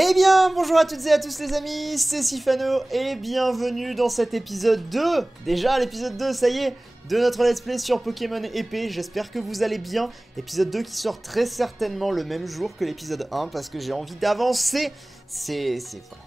Eh bien, bonjour à toutes et à tous les amis, c'est Sifano et bienvenue dans cet épisode 2 Déjà l'épisode 2, ça y est, de notre let's play sur Pokémon épée, j'espère que vous allez bien. Épisode 2 qui sort très certainement le même jour que l'épisode 1 parce que j'ai envie d'avancer. C'est... c'est voilà,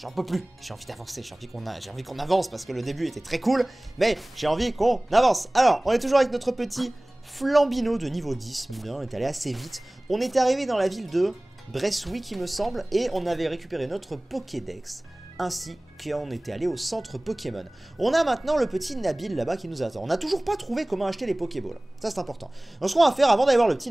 j'en peux plus, j'ai envie d'avancer, j'ai envie qu'on qu'on avance parce que le début était très cool, mais j'ai envie qu'on avance. Alors, on est toujours avec notre petit Flambino de niveau 10, on est allé assez vite. On est arrivé dans la ville de Bresswick il me semble, et on avait récupéré notre Pokédex, ainsi qu'on était allé au centre Pokémon. On a maintenant le petit Nabil là-bas qui nous attend. On n'a toujours pas trouvé comment acheter les Pokéballs, ça c'est important. Donc ce qu'on va faire avant d'aller voir le petit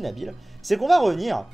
Nabil, c'est qu'on va revenir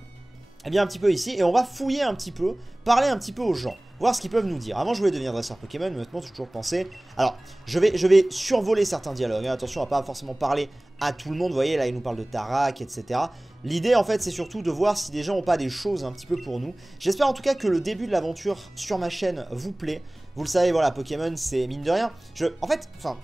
eh bien, un petit peu ici, et on va fouiller un petit peu, parler un petit peu aux gens, voir ce qu'ils peuvent nous dire. Avant, je voulais devenir dresseur Pokémon, maintenant, j'ai toujours pensé... Alors, je vais, survoler certains dialogues, hein. attention, on va pas forcément parler à tout le monde, vous voyez, là, il nous parle de Tarak, etc. L'idée, en fait, c'est surtout de voir si des gens ont pas des choses un petit peu pour nous. J'espère en tout cas que le début de l'aventure sur ma chaîne vous plaît. Vous le savez, voilà, Pokémon, c'est mine de rien. Je, en fait, enfin,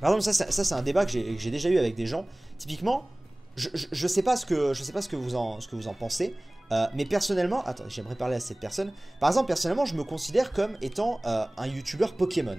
par exemple, ça, ça, c'est un débat que j'ai déjà eu avec des gens. Typiquement, je, je, sais pas ce que, je sais pas ce que vous en, ce que vous en pensez. Euh, mais personnellement, attends, j'aimerais parler à cette personne. Par exemple, personnellement, je me considère comme étant euh, un youtubeur Pokémon.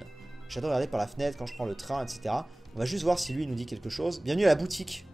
J'adore regarder par la fenêtre quand je prends le train, etc. On va juste voir si lui nous dit quelque chose. Bienvenue à la boutique.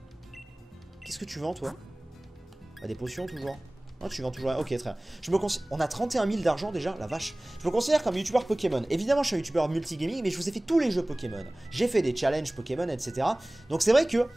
Qu'est-ce que tu vends, toi? Des potions, toujours? Tu vends toujours... Ok, très bien. Je me On a 31 000 d'argent, déjà, la vache. Je me considère comme youtubeur Pokémon. Évidemment, je suis un youtubeur multigaming, mais je vous ai fait tous les jeux Pokémon. J'ai fait des challenges Pokémon, etc. Donc c'est vrai que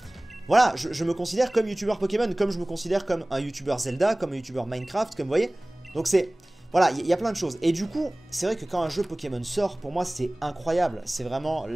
voilà, je, me considère comme youtubeur Pokémon, comme je me considère comme un youtubeur Zelda, comme un youtubeur Minecraft, comme vous voyez. Donc c'est... Voilà, il y, a plein de choses. Et du coup, c'est vrai que quand un jeu Pokémon sort, pour moi, c'est incroyable. C'est vraiment...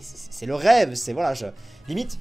C'est le rêve, c'est... Voilà, je... Limite,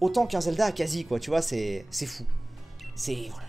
autant qu'un Zelda quasi, quoi, tu vois, c'est fou. C'est... Voilà,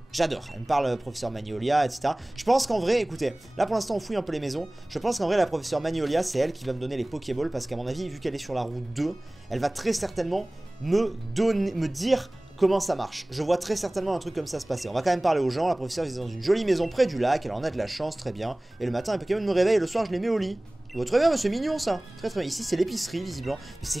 J'adore. Elle me parle euh, professeur Magnolia, etc. Je pense qu'en vrai, écoutez, là pour l'instant on fouille un peu les maisons. Je pense qu'en vrai la professeure Magnolia, c'est elle qui va me donner les Pokéballs parce qu'à mon avis, vu qu'elle est sur la route 2, elle va très certainement me donner, me dire comment ça marche. Je vois très certainement un truc comme ça se passer. On va quand même parler aux gens. La professeure est dans une jolie maison près du lac. Elle en a de la chance, très bien. Et le matin, les Pokémon me réveille et le soir, je les mets au lit. Oh, très bien, c'est mignon ça. Très très bien. Ici, c'est l'épicerie, visiblement. Mais c'est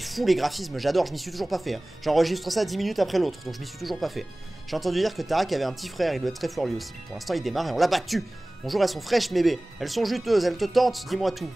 fou les graphismes, j'adore. Je m'y suis toujours pas fait. Hein. J'enregistre ça 10 minutes après l'autre, donc je m'y suis toujours pas fait. J'ai entendu dire que Tarak avait un petit frère, il doit être très fort lui aussi. Pour l'instant, il démarre et on l'a battu. Bonjour, elles sont fraîches mes baies. Elles sont juteuses, elles te tentent, dis-moi tout.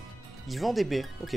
Il vend des baies, ok.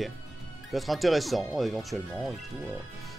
peut être intéressant, euh, éventuellement, et tout. Euh.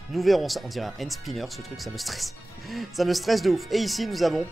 Nous verrons ça. On dirait un hand spinner, ce truc, ça me stresse. ça me stresse de ouf. Et ici, nous avons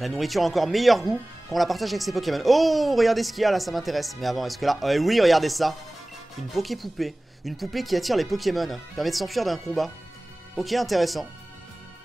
la nourriture encore meilleur goût quand on la partage avec ses Pokémon. Oh, regardez ce qu'il y a là, ça m'intéresse. Mais avant, est-ce que là... Euh, oui, regardez ça. Une Poké-poupée. Une poupée qui attire les Pokémon. Permet de s'enfuir d'un combat. Ok, intéressant.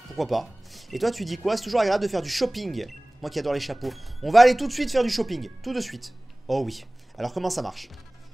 Pourquoi pas. Et toi, tu dis quoi? C'est toujours agréable de faire du shopping. Moi qui adore les chapeaux. On va aller tout de suite faire du shopping. Tout de suite. Oh oui. Alors, comment ça marche?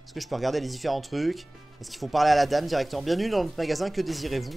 Est-ce que je peux regarder les différents trucs? Est-ce qu'il faut parler à la dame directement? Bienvenue dans notre magasin, que désirez-vous?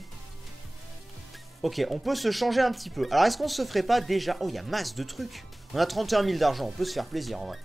Ok, on peut se changer un petit peu. Alors, est-ce qu'on se ferait pas déjà... Oh, il y a masse de trucs. On a 31 000 d'argent, on peut se faire plaisir en vrai.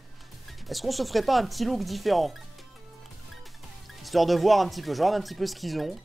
Est-ce qu'on se ferait pas un petit look différent Histoire de voir un petit peu. Je regarde un petit peu ce qu'ils ont.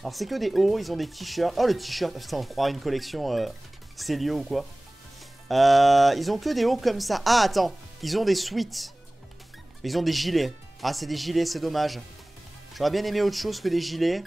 Alors c'est que des hauts, ils ont des t-shirts. Oh le t-shirt, putain on croirait une collection euh, Célio ou quoi. Euh, ils ont que des hauts comme ça. Ah attends, ils ont des suites. Ils ont des gilets. Ah c'est des gilets, c'est dommage. J'aurais bien aimé autre chose que des gilets.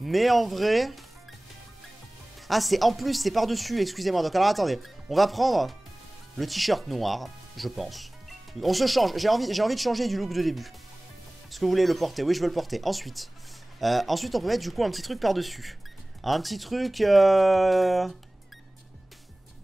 Mais en vrai... Ah c'est en plus, c'est par-dessus, excusez-moi. Donc alors attendez, on va prendre le t-shirt noir, je pense. On se change, j'ai envie, de changer du look de début. Est-ce que vous voulez le porter? Oui, je veux le porter. Ensuite, euh, ensuite, on peut mettre du coup un petit truc par-dessus. Un petit truc euh,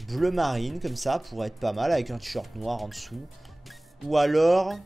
bleu marine, comme ça, pourrait être pas mal, avec un t-shirt noir en dessous. Ou alors...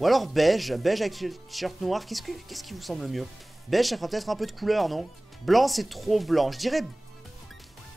Ou alors beige, beige avec t-shirt noir. Qu'est-ce qui vous semble mieux? Beige, ça fera peut-être un peu de couleur, non? Blanc, c'est trop blanc. Je dirais...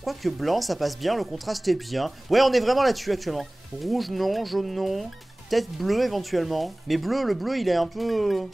Quoique blanc, ça passe bien, le contraste est bien. Ouais, on est vraiment là-dessus actuellement. Rouge, non. Jaune, non. Peut-être bleu, éventuellement. Mais bleu, le bleu, il est un peu...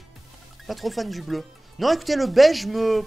Pas trop fan du bleu. Non, écoutez, le beige me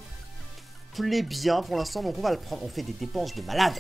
plaît bien pour l'instant, donc on va le prendre. On fait des dépenses de malade.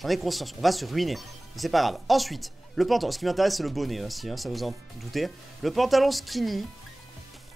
J'en ai conscience, on va se ruiner. Mais c'est pas grave. Ensuite, le pantalon. Ce qui m'intéresse, c'est le bonnet hein, ça vous en doutez. Le pantalon skinny.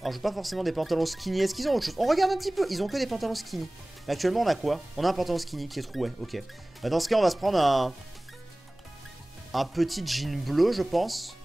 Alors, je veux pas forcément des pantalons skinny. Est-ce qu'ils ont autre chose? On regarde un petit peu. Ils ont que des pantalons skinny. Mais actuellement, on a quoi? On a un pantalon skinny qui est troué. Ok. Bah, dans ce cas, on va se prendre un... Un petit jean bleu, je pense.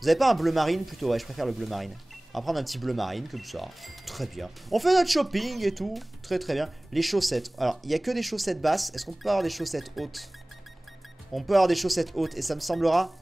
Vous avez pas un bleu marine plutôt? Ouais, je préfère le bleu marine. On va prendre un petit bleu marine comme ça. Très bien. On fait notre shopping et tout. Très très bien. Les chaussettes. Alors, il n'y a que des chaussettes basses. Est-ce qu'on peut avoir des chaussettes hautes? On peut avoir des chaussettes hautes et ça me semblera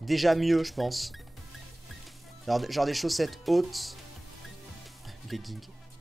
déjà mieux, je pense. Genre, des chaussettes hautes. Legging.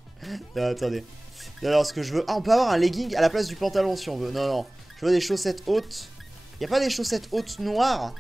attendez. Alors, ce que je veux... Ah, on peut avoir un legging à la place du pantalon si on veut. Non, non. Je veux des chaussettes hautes. Y a pas des chaussettes hautes noires?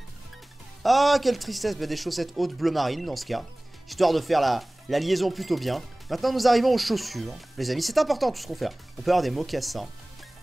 Ah, quelle tristesse. Bah, des chaussettes hautes bleu marine dans ce cas. Histoire de faire la, la liaison plutôt bien. Maintenant, nous arrivons aux chaussures. Les amis, c'est important tout ce qu'on fait. On peut avoir des mocassins.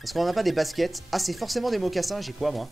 Est-ce qu'on n'a pas des baskets Ah, c'est forcément des mocassins. J'ai quoi, moi?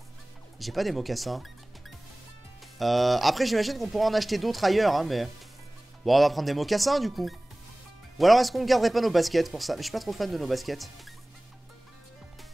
J'ai pas des mocassins. Euh, après, j'imagine qu'on pourra en acheter d'autres ailleurs, hein, mais... Bon, on va prendre des mocassins, du coup. Ou alors, est-ce qu'on garderait pas nos baskets pour ça Mais je suis pas trop fan de nos baskets.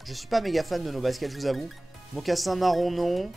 Je suis pas méga fan de nos baskets, je vous avoue. Mocassin marron, non.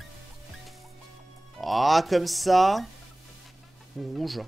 Ah, comme ça. Ou rouge.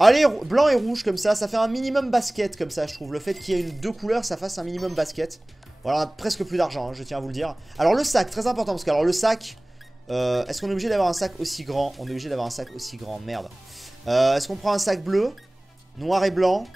Allez, blanc et rouge, comme ça. Ça fait un minimum basket, comme ça, je trouve. Le fait qu'il y ait deux couleurs, ça fasse un minimum basket. Voilà, presque plus d'argent, hein, je tiens à vous le dire. Alors, le sac, très important, parce que alors, le sac... Euh, est-ce qu'on est obligé d'avoir un sac aussi grand? On est obligé d'avoir un sac aussi grand, merde. Euh, est-ce qu'on prend un sac bleu? Noir et blanc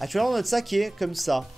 Actuellement, notre sac est comme ça.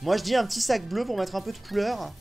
Moi, je dis un petit sac bleu pour mettre un peu de couleur.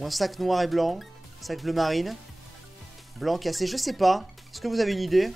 Ou un sac noir et blanc. Sac bleu marine. Blanc cassé, je sais pas. Est-ce que vous avez une idée?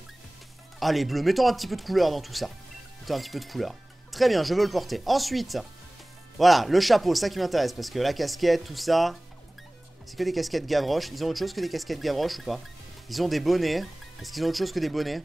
Allez, bleu. Mettons un petit peu de couleur dans tout ça. Mettons un petit peu de couleur. Très bien, je veux le porter. Ensuite, voilà, le chapeau, ça qui m'intéresse. Parce que la casquette, tout ça... C'est que des casquettes Gavroche. Ils ont autre chose que des casquettes Gavroche ou pas? Ils ont des bonnets. Est-ce qu'ils ont autre chose que des bonnets?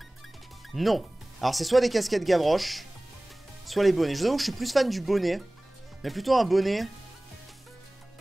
Non. Alors, c'est soit des casquettes Gavroche, soit les bonnets. Je vous avoue que je suis plus fan du bonnet. Mais plutôt un bonnet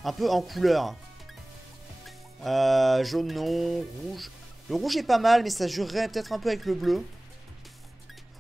un peu en couleur. Euh, jaune non, rouge. Le rouge est pas mal, mais ça jurerait peut-être un peu avec le bleu.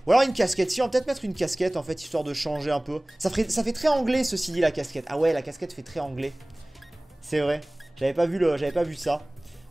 Ou alors une casquette. Si, on va peut-être mettre une casquette, en fait, histoire de changer un peu. Ça, fait très anglais, ceci dit, la casquette. Ah ouais, la casquette fait très anglais. C'est vrai. J'avais pas, vu le, pas vu ça.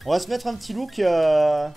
On va se mettre un petit look... Euh,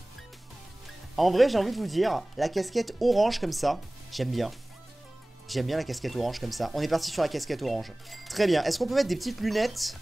en vrai, j'ai envie de vous dire, la casquette orange comme ça, j'aime bien. J'aime bien la casquette orange comme ça. On est parti sur la casquette orange. Très bien. Est-ce qu'on peut mettre des petites lunettes?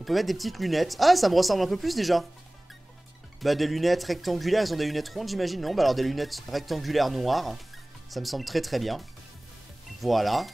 On peut mettre des petites lunettes. Ah, ça me ressemble un peu plus déjà. Bah, des lunettes rectangulaires. Ils ont des lunettes rondes, j'imagine. Non, bah alors des lunettes rectangulaires noires. Ça me semble très très bien. Voilà.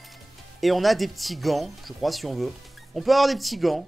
Et on a des petits gants, je crois, si on veut. On peut avoir des petits gants.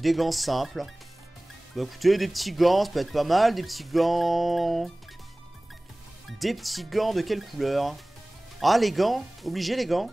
Des gants simples. Bah écoutez, des petits gants, ça peut être pas mal. Des petits gants... Des petits gants de quelle couleur ah, les gants Obligé, les gants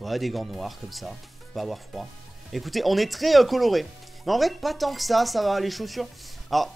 Ouais, des gants noirs, comme ça. Pas avoir froid. Écoutez, on est très euh, coloré. Mais en vrai, pas tant que ça, ça va, les chaussures. Alors,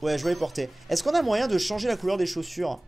ouais, je vais les porter. Est-ce qu'on a moyen de changer la couleur des chaussures?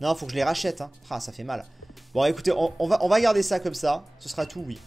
Non, faut que je les rachète, hein. Ah, ça fait mal. Bon, écoutez, on, va, on va garder ça comme ça. Ce sera tout, oui.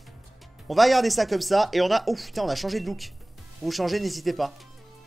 On va garder ça comme ça. Et on a... Oh, putain, on a changé de look. Vous changez, n'hésitez pas.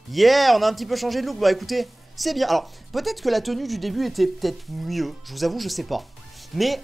Yeah, on a un petit peu changé de look. Bah, écoutez, c'est bien. Alors, peut-être que la tenue du début était peut-être mieux. Je vous avoue, je sais pas. Mais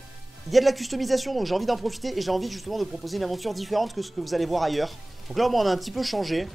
il y a de la customisation, donc j'ai envie d'en profiter et j'ai envie justement de proposer une aventure différente que ce que vous allez voir ailleurs. Donc là, au moins, on a un petit peu changé.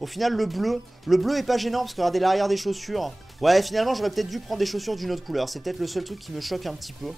Au final, le bleu, le bleu est pas gênant parce que regardez l'arrière des chaussures. Ouais, finalement, j'aurais peut-être dû prendre des chaussures d'une autre couleur. C'est peut-être le seul truc qui me choque un petit peu.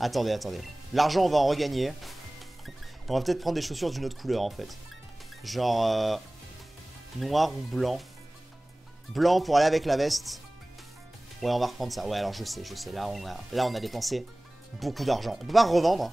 Attendez, attendez. L'argent, on va en regagner. On va peut-être prendre des chaussures d'une autre couleur, en fait. Genre... Euh, noir ou blanc. Blanc pour aller avec la veste. Ouais, on va reprendre ça. Ouais, alors je sais, je sais. Là, on a, là, on a dépensé beaucoup d'argent. On peut pas revendre.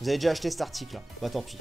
Vous avez déjà acheté cet article. Bah, tant pis.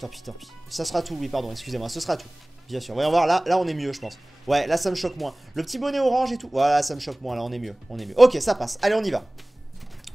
Tant pis, tant pis. Ça sera tout, oui, pardon, excusez-moi. Ce sera tout. Bien sûr. Voyons voir, là, là, on est mieux, je pense. Ouais, là, ça me choque moins. Le petit bonnet orange et tout. Voilà, ça me choque moins. Là, on est mieux. On est mieux. Ok, ça passe. Allez, on y va.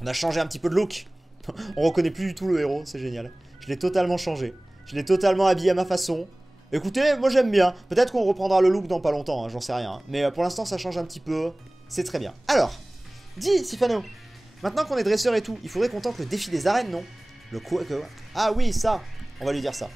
On a changé un petit peu de look. on reconnaît plus du tout le héros. C'est génial. Je l'ai totalement changé. Je l'ai totalement habillé à ma façon. Écoutez, moi j'aime bien. Peut-être qu'on reprendra le look dans pas longtemps, hein, j'en sais rien. Mais euh, pour l'instant, ça change un petit peu. C'est très bien. Alors, dis, Sifano. Maintenant qu'on est dresseur et tout, il faudrait qu'on tente le défi des arènes, non? Le quoi Ah oui, ça. On va lui dire ça.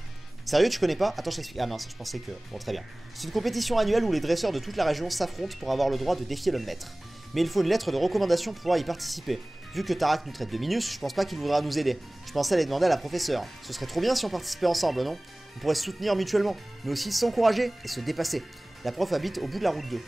Sérieux, tu connais pas? Attends, je t'explique. Ah mince, je pensais que... Bon, très bien. C'est une compétition annuelle où les dresseurs de toute la région s'affrontent pour avoir le droit de défier le maître. Mais il faut une lettre de recommandation pour pouvoir y participer. Vu que Tarak nous traite de minus, je pense pas qu'il voudra nous aider. Je pensais aller demander à la professeure. Ce serait trop bien si on participait ensemble, non? On pourrait se soutenir mutuellement, mais aussi s'encourager et se dépasser. La prof habite au bout de la route 2.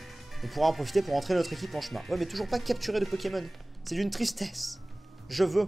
On pourra en profiter pour entrer notre équipe en chemin. Ouais, mais toujours pas capturer de Pokémon. C'est d'une tristesse. Je veux.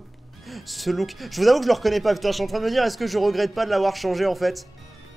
Ce look. Je vous avoue que je le reconnais pas. Putain, je suis en train de me dire, est-ce que je regrette pas de l'avoir changé en fait?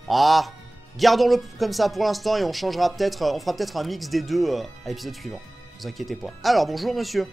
Ah Gardons-le comme ça pour l'instant et on changera peut-être, euh, on fera peut-être un mix des deux euh, à l'épisode suivant. Ne vous inquiétez pas. Alors, bonjour monsieur.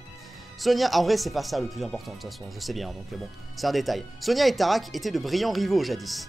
Sonia, en vrai c'est pas ça le plus important de toute façon, je sais bien, donc bon, c'est un détail. Sonia et Tarak étaient de brillants rivaux jadis.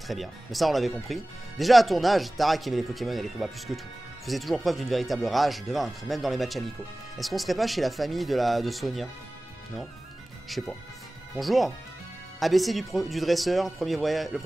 Très bien. Mais ça, on l'avait compris. Déjà, à ton âge, Tara qui aimait les Pokémon et les combats plus que tout, faisait toujours preuve d'une véritable rage de vaincre, même dans les matchs amicaux. Est-ce qu'on serait pas chez la famille de, la, Sonia? Non? Je sais pas. Bonjour ABC du, du dresseur, le premier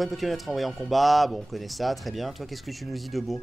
Pokémon à être envoyé en combat. Bon, on connaît ça, très bien. Toi, qu'est-ce que tu nous dis de beau?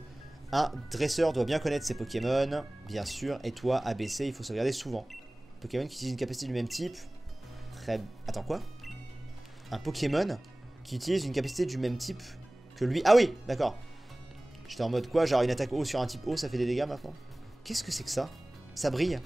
Un dresseur doit bien connaître ses Pokémon, bien sûr. Et toi, ABC, il faut se regarder souvent. Pokémon qui utilise une capacité du même type. Très... Attends, quoi? Un Pokémon? Qui utilise une capacité du même type que lui. Ah oui, d'accord. J'étais en mode quoi Genre une attaque haut sur un type haut, ça fait des dégâts maintenant? Qu'est-ce que c'est que ça? Ça brille.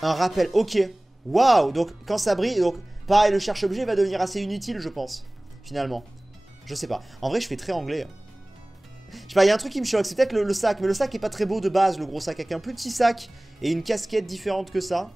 Un rappel, ok. Waouh Donc quand ça brille, donc pareil, le cherche-objet va devenir assez inutile, je pense. Finalement. Je sais pas. En vrai, je fais très anglais. Je sais pas, il y a un truc qui me choque, c'est peut-être le, sac. Mais le sac est pas très beau de base, le gros sac. Avec un plus petit sac et une casquette différente que ça.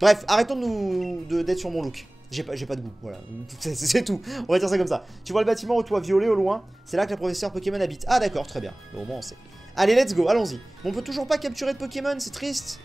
Bref, arrêtons de d'être sur mon look. J'ai pas, pas de goût, voilà. C'est tout. On va dire ça comme ça. Tu vois le bâtiment au toit violet au loin C'est là que la professeur Pokémon habite. Ah d'accord, très bien. au moins on sait. Allez, let's go, allons-y. on peut toujours pas capturer de Pokémon, c'est triste.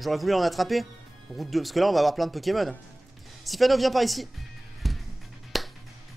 J'aurais voulu en attraper. Route 2, parce que là on va avoir plein de Pokémon. Sifano, viens par ici.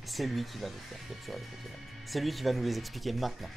C'est lui qui va nous faire capturer les Pokémon. C'est lui qui va nous les expliquer maintenant.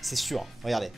C'est sûr, regardez.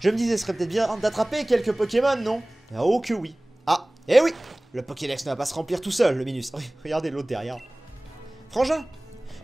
Je me disais, ce serait peut-être bien d'attraper quelques Pokémon, non? Oh que oui. Ah, eh oui Le Pokédex ne va pas se remplir tout seul, le Minus. Regardez l'autre derrière. Frangin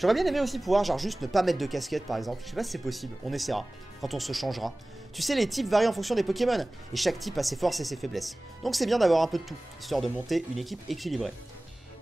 J'aurais bien aimé aussi pouvoir, genre, juste ne pas mettre de casquette, par exemple. Je sais pas si c'est possible. On essaiera. Quand on se changera. Tu sais, les types varient en fonction des Pokémon. Et chaque type a ses forces et ses faiblesses. Donc c'est bien d'avoir un peu de tout, histoire de monter une équipe équilibrée.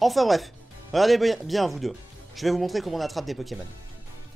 Enfin bref. Regardez bien, vous deux. Je vais vous montrer comment on attrape des Pokémon.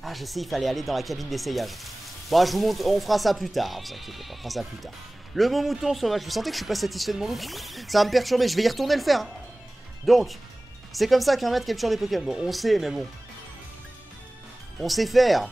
Ah, je sais, il fallait aller dans la cabine d'essayage. Bon, je vous montre, on fera ça plus tard, vous inquiétez pas, on fera ça plus tard. Le mot mouton sauvage. Vous sentez que je suis pas satisfait de mon look Ça va me perturber. Je vais y retourner le faire. Hein. Donc, c'est comme ça qu'un maître capture des Pokémon. Bon, on sait, mais bon. On sait faire.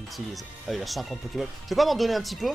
Utilise. Ah, il a 50 Pokéballs. Je vais pas m'en donner un petit peu.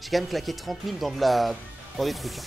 J'ai quand même claqué 30 000 dans, de la... dans des trucs. Hein.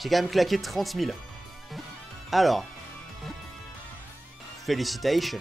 J'ai quand même claqué 30 000. Alors. Félicitations.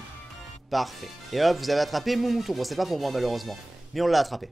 Parfait. Et hop, vous avez attrapé mon mouton. Bon, c'est pas pour moi, malheureusement. Mais on l'a attrapé.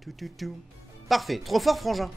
Tout, tout, tout. Parfait. Trop fort, frangin.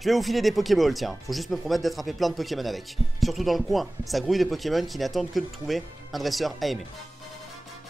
Je vais vous filer des Pokéballs, tiens. Faut juste me promettre d'attraper plein de Pokémon avec. Surtout dans le coin. Ça grouille des Pokémon qui n'attendent que de trouver un dresseur à aimer.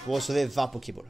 Vous recevez 20 Pokéballs.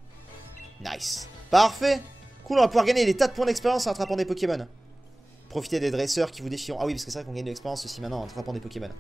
Nice. Parfait. Cool, on va pouvoir gagner des tas de points d'expérience en attrapant des Pokémon. Profitez des dresseurs qui vous défieront. Ah oui, parce que c'est vrai qu'on gagne de l'expérience aussi maintenant en attrapant des Pokémon.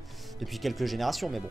Depuis quelques générations, mais bon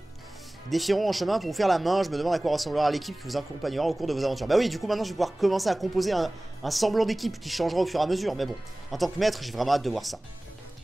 défieront en chemin pour vous faire la main. Je me demande à quoi ressemblera l'équipe qui vous accompagnera au cours de vos aventures. Bah oui, du coup, maintenant, je vais pouvoir commencer à composer un, semblant d'équipe qui changera au fur et à mesure. Mais bon, en tant que maître, j'ai vraiment hâte de voir ça.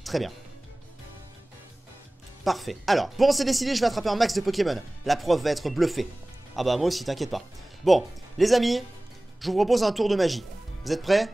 Très bien. Parfait. Alors, bon, c'est décidé, je vais attraper un max de Pokémon. La preuve va être bluffée. Ah bah moi aussi, t'inquiète pas. Bon, les amis, je vous propose un tour de magie. Vous êtes prêts?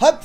Hop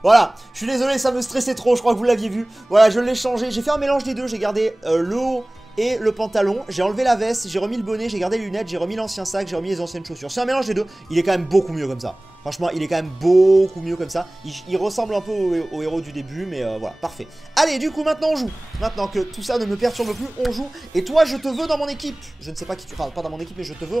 voilà, je suis désolé, ça me stressait trop, je crois que vous l'aviez vu. Voilà, je l'ai changé, j'ai fait un mélange des deux, j'ai gardé euh, le haut et le pantalon. J'ai enlevé la veste, j'ai remis le bonnet, j'ai gardé les lunettes, j'ai remis l'ancien sac, j'ai remis les anciennes chaussures. C'est un mélange des deux. Il est quand même beaucoup mieux comme ça. Franchement, il est quand même beaucoup mieux comme ça. Il, ressemble un peu au, héros du début, mais euh, voilà, parfait. Allez, du coup, maintenant on joue. Maintenant que tout ça ne me perturbe plus, on joue. Et toi, je te veux dans mon équipe. Je ne sais pas qui tu... Enfin, pas dans mon équipe, mais je te veux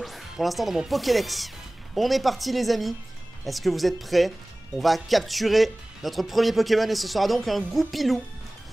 pour l'instant dans mon Pokédex. On est parti, les amis. Est-ce que vous êtes prêts? On va capturer notre premier Pokémon et ce sera donc un Goupilou.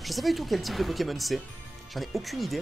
Je sais pas du tout quel type de Pokémon c'est. J'en ai aucune idée.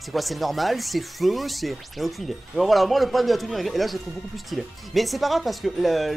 C'est quoi C'est normal C'est feu C'est... J'ai aucune idée. Mais bon, voilà, moins le problème de la tenue et là je le trouve beaucoup plus stylé. Mais c'est pas grave parce que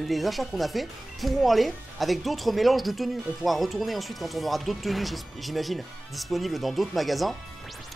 les achats qu'on a fait pourront aller avec d'autres mélanges de tenues. On pourra retourner ensuite quand on aura d'autres tenues, j'imagine, disponibles dans d'autres magasins.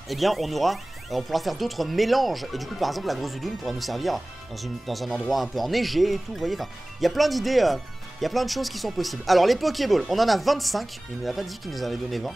Eh bien, on aura... On pourra faire d'autres mélanges. Et du coup, par exemple, la grosse doudoune pourra nous servir dans, une, dans un endroit un peu enneigé et tout. Vous voyez, enfin, il y a plein d'idées... Euh, il y a plein de choses qui sont possibles. Alors, les Pokéballs, on en a 25. Il ne nous a pas dit qu'il nous avait donné 20.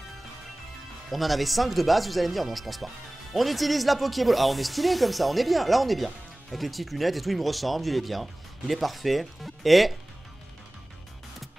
On en avait 5 de base, vous allez me dire. Non, je pense pas. On utilise la Pokéball. Ah, on est stylé comme ça, on est bien. Là, on est bien. Avec les petites lunettes et tout, il me ressemble, il est bien. Il est parfait. Et...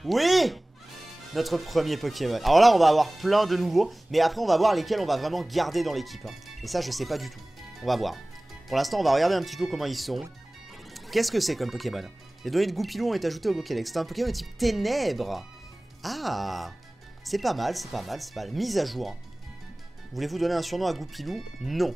Oui Notre premier Pokémon. Alors là, on va avoir plein de nouveaux. Mais après, on va voir lesquels on va vraiment garder dans l'équipe. Hein. Et ça, je sais pas du tout. On va voir. Pour l'instant, on va regarder un petit peu comment ils sont. Qu'est-ce que c'est comme Pokémon Les données de Goupilou ont été ajoutées au Pokédex. C'est un Pokémon de type Ténèbres. Ah C'est pas mal, c'est pas mal, c'est pas mal. Mise à jour. Voulez-vous donner un surnom à Goupilou Non.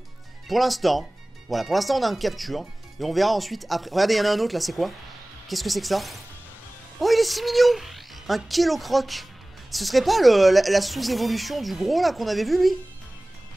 Pour l'instant, voilà, pour l'instant on a un capture. Et on verra ensuite après. Regardez, il y en a un autre là, c'est quoi? Qu'est-ce que c'est que ça? Oh, il est si mignon Un Kellocroc. Ce serait pas la sous-évolution du gros là qu'on avait vu lui?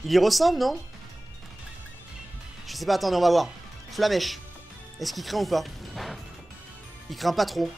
Il y ressemble, non? Je sais pas, attendez, on va voir. Flamèche. Est-ce qu'il craint ou pas? Il craint pas trop.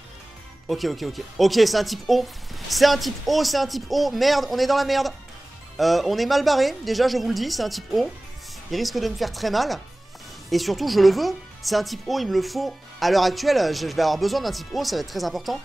Ok, ok, ok. Ok, c'est un type O. C'est un type O, c'est un type O. Merde, on est dans la merde. Euh, on est mal barré, déjà, je vous le dis, c'est un type O. Il risque de me faire très mal. Et surtout, je le veux. C'est un type O, il me le faut. À l'heure actuelle, je vais avoir besoin d'un type O, ça va être très important.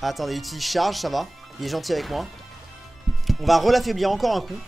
Attendez, il utilise charge, ça va. Il est gentil avec moi. On va relaffaiblir encore un coup.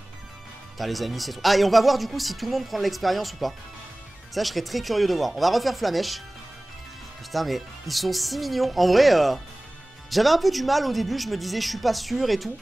Putain, les amis, c'est trop. Ah, et on va voir du coup si tout le monde prend de l'expérience ou pas. Ça, je serais très curieux de voir. On va refaire Flamèche. Putain, mais ils sont si mignons. En vrai, euh, j'avais un peu du mal au début. Je me disais, je suis pas sûr et tout.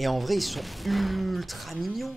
Et en vrai, ils sont ultra mignons.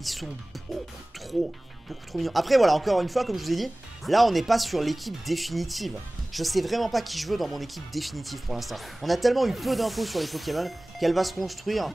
Ils sont beaucoup trop, beaucoup trop mignons. Après, voilà, encore une fois, comme je vous ai dit, là, on n'est pas sur l'équipe définitive. Je sais vraiment pas qui je veux dans mon équipe définitive pour l'instant. On a tellement eu peu d'infos sur les Pokémon qu'elle va se construire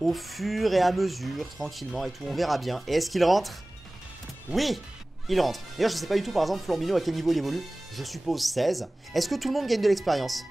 au fur et à mesure, tranquillement et tout. On verra bien. Et est-ce qu'il rentre? Oui il rentre. D'ailleurs, je sais pas du tout, par exemple, Flambino, à quel niveau il évolue. Je suppose 16. Est-ce que tout le monde gagne de l'expérience?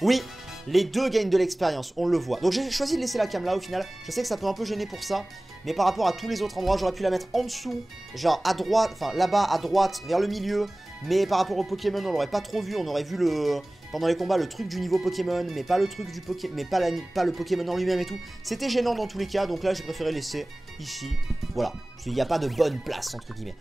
Oui, les deux gagnent de l'expérience, on le voit. Donc j'ai choisi de laisser la cam là au final. Je sais que ça peut un peu gêner pour ça. Mais par rapport à tous les autres endroits, j'aurais pu la mettre en dessous. Genre à droite, enfin là-bas, à droite, vers le milieu. Mais par rapport au Pokémon, on l'aurait pas trop vu. On aurait vu le pendant les combats le truc du niveau Pokémon, mais pas le truc du Pokémon, mais pas, le Pokémon en lui-même et tout. C'était gênant dans tous les cas, donc là j'ai préféré laisser ici. Voilà, il n'y a pas de bonne place entre guillemets.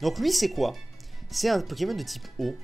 Donc lui c'est quoi? C'est un Pokémon de type eau.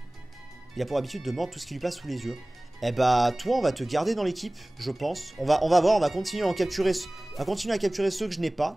Il a pour habitude de mordre tout ce qui lui passe sous les yeux. Eh bah toi on va te garder dans l'équipe, je pense. On va, on va voir, on va continuer à en capturer, on va continuer à capturer ceux que je n'ai pas.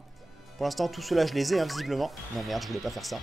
Pour l'instant tous ceux-là je les ai. Hein, non merde, je voulais pas faire ça.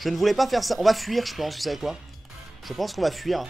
Je ne voulais pas faire ça. On va fuir, je pense, vous savez quoi? Je pense qu'on va fuir.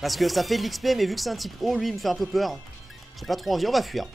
Parce que ça fait de l'XP, mais vu que c'est un type haut, lui, il me fait un peu peur. J'ai pas trop envie. On va fuir.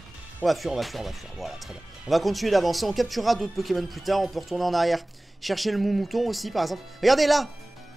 On va fuir, on va fuir, on va fuir. Voilà, très bien. On va continuer d'avancer. On capturera d'autres Pokémon plus tard. On peut retourner en arrière. Chercher le mouton aussi, par exemple. Regardez là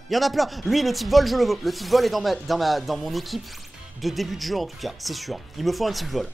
Il y en a plein. Lui, le type vol, je le veux. Le type vol est dans, ma, mon équipe de début de jeu, en tout cas. C'est sûr. Il me faut un type vol.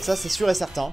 Ça, c'est sûr et certain.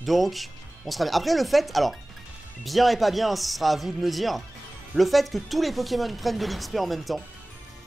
Donc, on sera bien. Après, le fait... Alors, bien et pas bien, ce sera à vous de me dire. Le fait que tous les Pokémon prennent de l'XP en même temps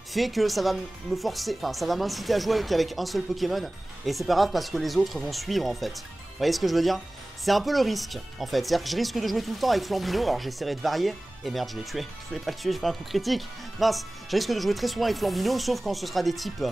fait que ça va me forcer, enfin ça va m'inciter à jouer qu'avec un seul Pokémon et c'est pas grave parce que les autres vont suivre en fait. Vous voyez ce que je veux dire? C'est un peu le risque en fait, c'est-à-dire que je risque de jouer tout le temps avec Flambino, alors j'essaierai de varier, et merde je l'ai tué, je voulais pas le tuer, j'ai fait un coup critique, mince, je risque de jouer très souvent avec Flambino sauf quand ce sera des types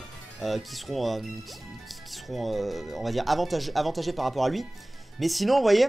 euh, qui seront, euh, qui, seront euh, on va dire avantagés, par rapport à lui, mais sinon vous voyez,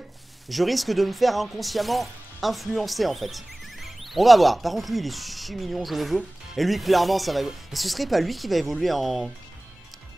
je risque de me faire inconsciemment influencer en fait. On va voir. Par contre, lui, il est si mignon, je le veux. Et lui, clairement, ça va évoluer. Mais ce serait pas lui qui va évoluer en...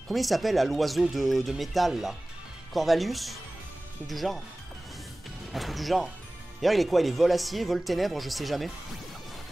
Comment il s'appelle, l'oiseau de, métal, là? Corvalius Un truc du genre? Un truc du genre? D'ailleurs, il est quoi? Il est vol acier, vol ténèbres, je sais jamais.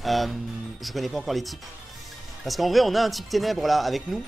Euh, je connais pas encore les types. Parce qu'en vrai, on a un type ténèbres, là, avec nous.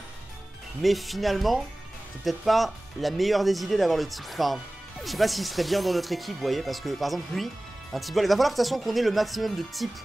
Mais finalement, c'est peut-être pas la meilleure des idées d'avoir le type... Enfin, je sais pas s'il serait bien dans notre équipe, vous voyez. Parce que, par exemple, lui, un type vol... Il va falloir de toute façon qu'on ait le maximum de types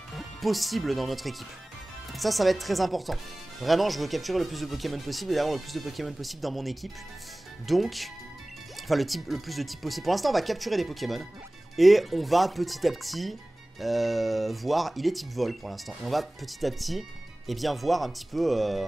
possible dans notre équipe. Ça, ça va être très important. Vraiment, je veux capturer le plus de Pokémon possible et avoir le plus de Pokémon possible dans mon équipe. Donc, enfin le, type, le plus de types possible. Pour l'instant, on va capturer des Pokémon. Et on va petit à petit euh, voir... Il est type vol pour l'instant. On va petit à petit et eh bien, voir un petit peu euh,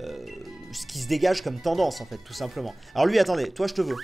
euh, ce qui se dégage comme tendance, en fait, tout simplement. Alors lui, attendez, toi, je te veux.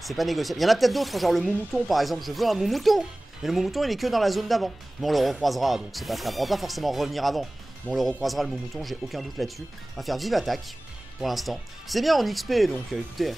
C'est pas négociable. Il y en a peut-être d'autres, genre le Moumouton, par exemple. Je veux un Moumouton Mais le Moumouton, il est que dans la zone d'avant. Mais on le recroisera, donc c'est pas grave. On va pas forcément revenir avant. Mais on le recroisera le mouton, j'ai aucun doute là-dessus. On va faire vive attaque pour l'instant. C'est bien en XP, donc écoutez,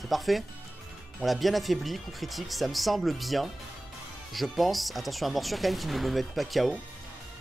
c'est parfait. On l'a bien affaibli, coup critique, ça me semble bien. Je pense, attention à morsure quand même qu'il ne me mette pas KO.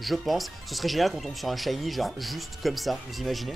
Je pense, ce serait génial qu'on tombe sur un shiny, genre juste comme ça, vous imaginez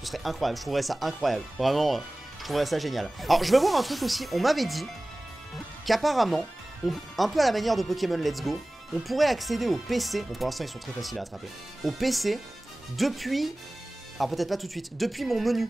Ce serait incroyable, je trouverais ça incroyable. Vraiment, euh, je trouverais ça génial. Alors, je vais voir un truc aussi, on m'avait dit qu'apparemment, un peu à la manière de Pokémon Let's Go, on pourrait accéder au PC, bon pour l'instant ils sont très faciles à attraper, au PC depuis, alors peut-être pas tout de suite, depuis mon menu.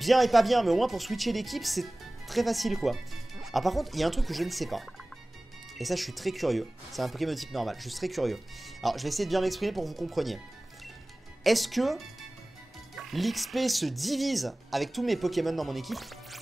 Bien et pas bien, mais au moins pour switcher d'équipe, c'est très facile quoi. Ah par contre, il y a un truc que je ne sais pas. Et ça, je suis très curieux. C'est un Pokémon de type normal, je suis très curieux. Alors, je vais essayer de bien m'exprimer pour que vous compreniez. Est-ce que l'XP se divise avec tous mes Pokémon dans mon équipe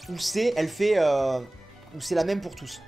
Ou c'est, elle fait, euh, ou c'est la même pour tous?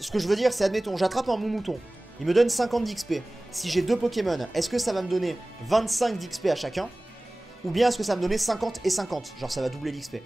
Ce que je veux dire, c'est, admettons, j'attrape un mouton. Il me donne 50 d'XP. Si j'ai deux Pokémon, est-ce que ça va me donner 25 d'XP à chacun? Ou bien est-ce que ça va me donner 50 et 50 Genre ça va doubler l'XP.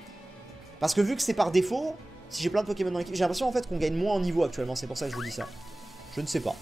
Parce que vu que c'est par défaut, si j'ai plein de Pokémon dans l'équipe, j'ai l'impression en fait qu'on gagne moins en niveau actuellement, c'est pour ça que je vous dis ça. Je ne sais pas.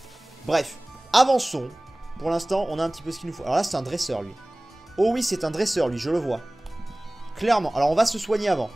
Bref, avançons. Pour l'instant, on a un petit peu ce qu'il nous faut. Alors là, c'est un dresseur, lui. Oh oui, c'est un dresseur, lui, je le vois. Clairement. Alors, on va se soigner avant.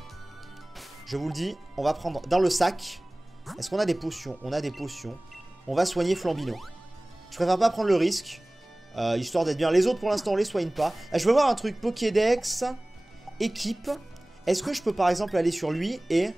Je vous le dis, on va prendre dans le sac. Est-ce qu'on a des potions? On a des potions. On va soigner Flambino. Je préfère pas prendre le risque. Euh, histoire d'être bien. Les autres, pour l'instant, on les soigne pas. Euh, je veux voir un truc Pokédex. Équipe. Est-ce que je peux, par exemple, aller sur lui et...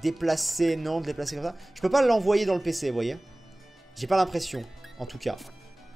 Déplacer... Non, déplacer comme ça? Je peux pas l'envoyer dans le PC, vous voyez? J'ai pas l'impression, en tout cas.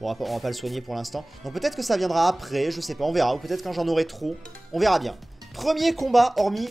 Bon, on va, pas, on va pas le soigner pour l'instant. Donc peut-être que ça viendra après, je sais pas, on verra. Ou peut-être quand j'en aurai trop. On verra bien. Premier combat, hormis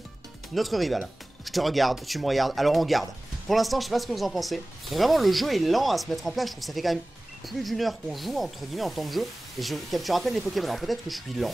notre rival. Je te regarde, tu me regardes, alors on garde. Pour l'instant, je sais pas ce que vous en pensez. vraiment, le jeu est lent à se mettre en place. Je trouve que ça fait quand même plus d'une heure qu'on joue, entre guillemets, en temps de jeu. Et je capture à peine les Pokémon. Alors peut-être que je suis lent.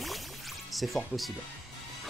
C'est fort possible.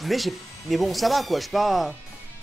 Mais j'ai... Mais bon, ça va, quoi. Je pas...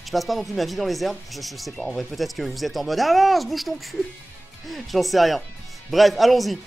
Je passe pas non plus ma vie dans les herbes. Je, sais pas. En vrai, peut-être que vous êtes en mode Avance, bouge ton cul J'en sais rien. Bref, allons-y.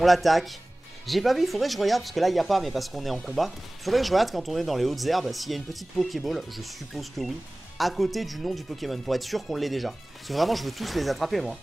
On l'attaque. J'ai pas vu, il faudrait que je regarde, parce que là, il n'y a pas, mais parce qu'on est en combat. Il faudrait que je regarde quand on est dans les hautes herbes, s'il y a une petite Pokéball, je suppose que oui, à côté du nom du Pokémon, pour être sûr qu'on l'ait déjà. Parce que vraiment, je veux tous les attraper, moi.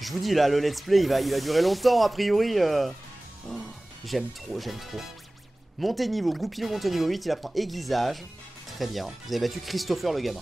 Je vous dis, là, le let's play, il va, durer longtemps, a priori. Euh. j'aime trop, j'aime trop. Montée niveau, Goupilou monte au niveau 8, il apprend aiguisage. Très bien. Vous avez battu Christopher le gamin.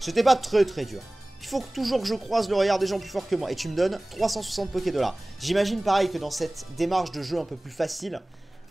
C'était pas très très dur. Il faut toujours que je croise le regard des gens plus forts que moi. Et tu me donnes 360 Poké Dollars. J'imagine pareil que dans cette démarche de jeu un peu plus facile,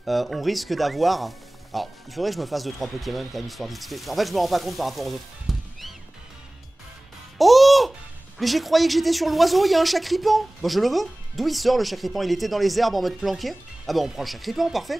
euh, on risque d'avoir... Alors, il faudrait que je me fasse 2-3 Pokémon quand même, histoire d'XP. En fait, je me rends pas compte par rapport aux autres. Oh Mais j'ai croyé que j'étais sur l'oiseau, il y a un chacripan Bon, je le veux. D'où il sort le chacripan? Il était dans les herbes en mode planqué? Ah bah, on prend le chacripan, parfait.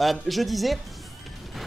Euh, je disais,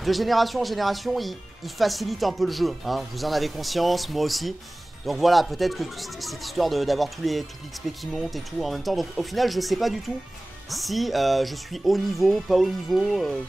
de génération en génération, il, facilite un peu le jeu. Hein. Vous en avez conscience, moi aussi. Donc voilà, peut-être que cette histoire d'avoir tous les tout l'XP qui monte et tout en même temps. Donc au final, je sais pas du tout si euh, je suis haut niveau, pas haut niveau. Euh,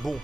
bon,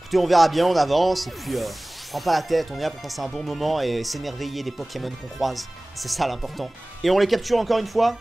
écoutez, on verra bien, on avance et puis euh, prends pas la tête. On est là pour passer un bon moment et s'émerveiller des Pokémon qu'on croise. C'est ça l'important. Et on les capture encore une fois?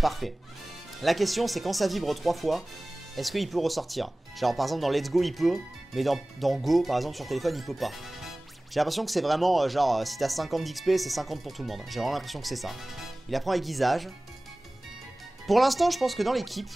Parfait. La question, c'est quand ça vibre trois fois, est-ce qu'il peut ressortir Genre par exemple dans Let's Go, il peut, mais dans, Go, par exemple sur téléphone, il peut pas. J'ai l'impression que c'est vraiment, euh, genre, euh, si t'as 50 d'XP, c'est 50 pour tout le monde. J'ai vraiment l'impression que c'est ça. Il apprend aiguisage. Pour l'instant, je pense que dans l'équipe,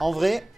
en vrai,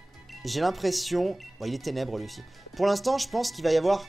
j'ai l'impression... Bon, il est ténèbres, lui aussi. Pour l'instant, je pense qu'il va y avoir...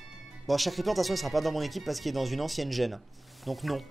Bon, chaque Reaper, de toute façon, il sera pas dans mon équipe parce qu'il est dans une ancienne gêne. Donc non.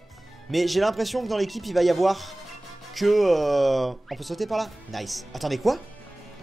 Mais j'ai l'impression que dans l'équipe, il va y avoir que... Euh, on peut sauter par là? Nice. Attendez, quoi?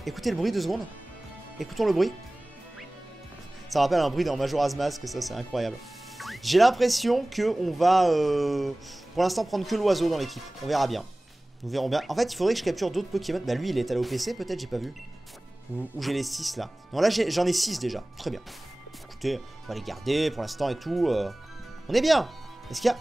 Écoutez le bruit, deux secondes. Écoutons le bruit. Ça rappelle un bruit dans Majora's Mask, ça c'est incroyable. J'ai l'impression que on va euh, pour l'instant prendre que l'oiseau dans l'équipe. On verra bien. Nous verrons bien. En fait, il faudrait que je capture d'autres Pokémon. Bah lui, il est allé au PC peut-être, j'ai pas vu. Ou, j'ai les 6 là. Non, là j'en ai 6 déjà. Très bien. Écoutez, on va les garder pour l'instant et tout. Euh. On est bien. Est-ce qu'il y a...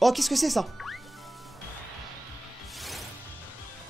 Oh, qu'est-ce que c'est ça?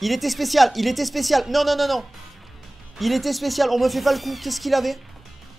Il était spécial, il était spécial. Non, non, non, non. Il était spécial, on me fait pas le coup. Qu'est-ce qu'il avait?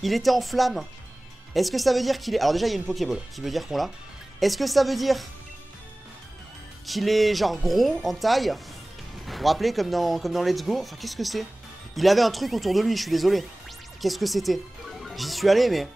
Il était en flamme. Est-ce que ça veut dire qu'il est... Alors déjà, il y a une Pokéball qui veut dire qu'on l'a. Est-ce que ça veut dire qu'il est genre gros en taille? Vous vous rappelez comme dans, comme dans Let's Go Enfin, qu'est-ce que c'est? Il avait un truc autour de lui, je suis désolé. Qu'est-ce que c'était? J'y suis allé, mais...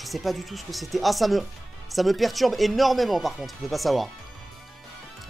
Je sais pas du tout ce que c'était. Ah, ça me... Ça me perturbe énormément, par contre, de pas savoir.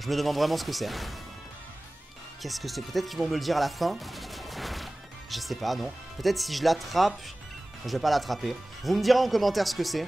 Je me demande vraiment ce que c'est. Qu'est-ce que c'est? Peut-être qu'ils vont me le dire à la fin. Je sais pas, non. Peut-être si je l'attrape, je vais pas l'attraper. Vous me direz en commentaire ce que c'est.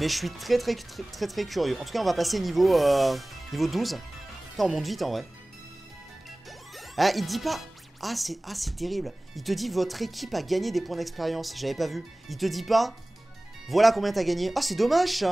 Mais je suis très très très très curieux. En tout cas, on va passer niveau, euh, niveau 12. Putain, on monte vite en vrai. Ah, il dit pas... Ah, c'est ah, terrible. Il te dit votre équipe a gagné des points d'expérience. J'avais pas vu. Il te dit pas... Voilà combien t'as gagné. Ah, c'est dommage.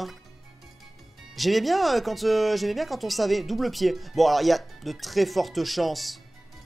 J'aimais bien, euh, quand, euh, bien quand on savait. Double pied. Bon, alors il y a de très fortes chances.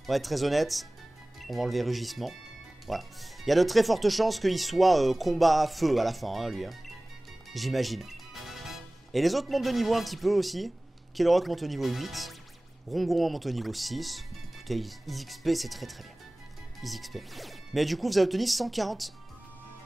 On va être très honnête. On va enlever rugissement. Voilà. Il y a de très fortes chances qu'il soit euh, combat à feu à la fin, hein, lui. Hein. J'imagine. Et les autres montent de niveau un petit peu aussi. Kellorock monte au niveau 8. Rongon monte au niveau 6. Écoutez, XP, c'est très très bien. XP. Mais du coup, vous avez obtenu 140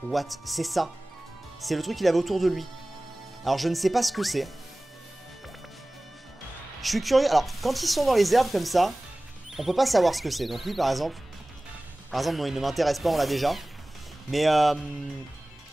watts. C'est ça. C'est le truc qu'il avait autour de lui. Alors, je ne sais pas ce que c'est. Je suis curieux. Alors, quand ils sont dans les herbes comme ça, on peut pas savoir ce que c'est. Donc lui, par exemple, Par exemple, non, il ne m'intéresse pas, on l'a déjà. Mais, euh...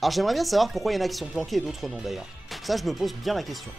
Alors, j'aimerais bien savoir pourquoi il y en a qui sont planqués et d'autres non, d'ailleurs. Ça, je me pose bien la question.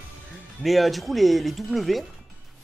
Mais euh, du coup, les, W...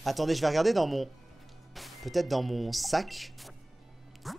Attendez, je vais regarder dans mon... Peut-être dans mon sac.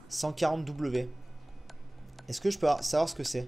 140 W. Est-ce que je peux savoir ce que c'est?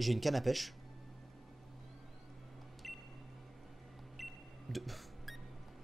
J'ai une canne à pêche. De...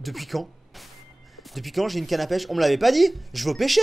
Depuis quand? Depuis quand j'ai une canne à pêche On me l'avait pas dit Je veux pêcher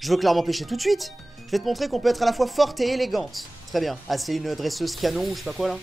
Je veux clairement pêcher tout de suite Je vais te montrer qu'on peut être à la fois forte et élégante. Très bien. Ah, c'est une dresseuse canon ou je sais pas quoi là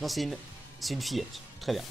Non, c'est une... C'est une fillette. Très bien.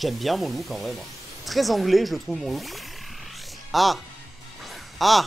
J'aime bien mon look en vrai, moi. Très anglais, je le trouve, mon look. Ah Ah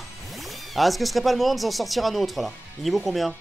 Ah, est-ce que ce serait pas le moment de s'en sortir un autre, là Niveau combien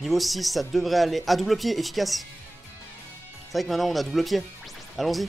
Niveau 6, ça devrait aller... Ah, double pied, efficace. C'est vrai que maintenant, on a double pied. Allons-y.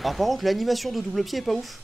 Alors, par contre, l'animation de double pied est pas ouf.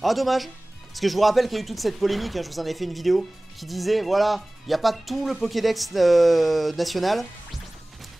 Ah, dommage. Parce que je vous rappelle qu'il y a eu toute cette polémique, hein, je vous en ai fait une vidéo, qui disait, voilà, il n'y a pas tout le Pokédex euh, national,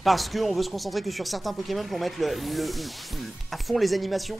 parce qu'on veut se concentrer que sur certains Pokémon pour mettre à fond les animations.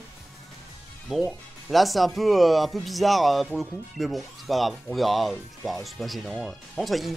Bon, là c'est un peu euh, bizarre euh, pour le coup, mais bon, c'est pas grave, on verra, c'est pas, pas, gênant. Entre, il,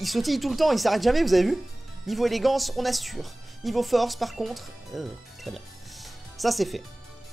il, sautille tout le temps, il s'arrête jamais, vous avez vu? Niveau élégance, on assure. Niveau force, par contre, très bien. Ça c'est fait.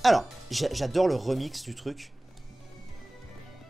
Alors, j'adore le remix du truc.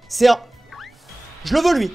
C'est un... Je le veux lui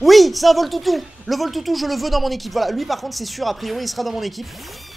oui, c'est un Voltoutou Le Voltoutou, je le veux dans mon équipe. Voilà, lui par contre, c'est sûr, a priori, il sera dans mon équipe.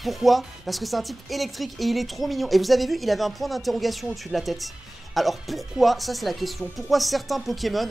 Pourquoi? Parce que c'est un type électrique et il est trop mignon. Et vous avez vu, il avait un point d'interrogation au-dessus de la tête. Alors pourquoi? Ça, c'est la question. Pourquoi certains Pokémon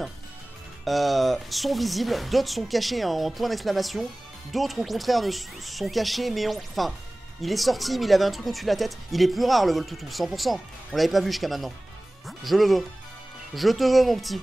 euh, sont visibles, d'autres sont cachés en point d'exclamation, d'autres au contraire ne sont cachés mais ont... Enfin, il est sorti mais il avait un truc au-dessus de la tête. Il est plus rare le Voltoutou, 100%. On l'avait pas vu jusqu'à maintenant. Je le veux. Je te veux mon petit.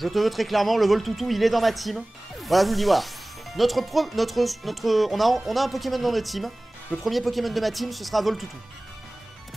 Je te veux très clairement, le Voltoutou, il est dans ma team. Voilà, je vous le dis, voilà. Notre, notre, on, a, un Pokémon dans notre team. Le premier Pokémon de ma team, ce sera Voltoutou.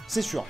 C'est sûr.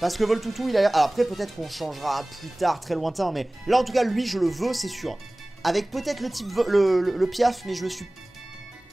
Parce que Voltoutou, il a... Après, peut-être qu'on changera plus tard, très lointain, mais là, en tout cas, lui, je le veux, c'est sûr. Avec peut-être le type... Le, le, Piaf, mais je le suis...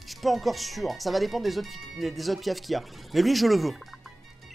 Je suis pas encore sûr. Ça va dépendre des autres, des autres qu'il y a. Mais lui, je le veux.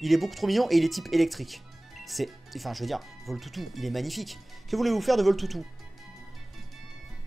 Il est beaucoup trop mignon et il est type électrique. C'est... Enfin, je veux dire, Voltoutou, il est magnifique. Que voulez-vous faire de Voltoutou?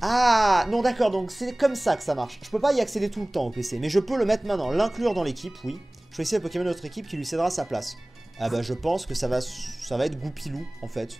Ah, non d'accord, donc c'est comme ça que ça marche. Je peux pas y accéder tout le temps au PC, mais je peux le mettre maintenant, l'inclure dans l'équipe, oui. Choisissez le Pokémon de notre équipe qui lui cédera sa place. Ah bah je pense que ça va, ça va être Goupilou, en fait.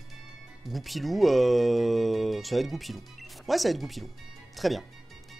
Goupilou, euh... ça va être Goupilou. Ouais, ça va être Goupilou. Très bien.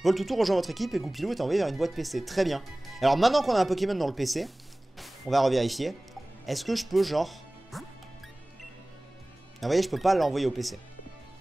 Voltoutou rejoint votre équipe et Goupilou est envoyé vers une boîte PC. Très bien. Alors maintenant qu'on a un Pokémon dans le PC, on va revérifier. Est-ce que je peux genre ah, vous voyez, je peux pas l'envoyer au PC.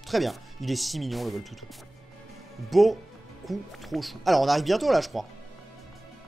Très bien. Il est si mignon, le Voltoutou. Beaucoup trop chou. Alors, on arrive bientôt, là, je crois.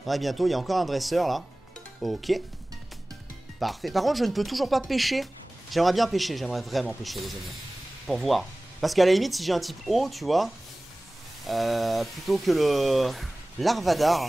On arrive bientôt. Il y a encore un dresseur, là. Ok. Parfait. Par contre, je ne peux toujours pas pêcher. J'aimerais bien pêcher. J'aimerais vraiment pêcher, les amis. Pour voir. Parce qu'à la limite, si j'ai un type haut, tu vois, euh, plutôt que le Larvadar.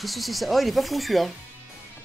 Qu'est-ce que c'est ça? Oh, il est pas fou, celui-là.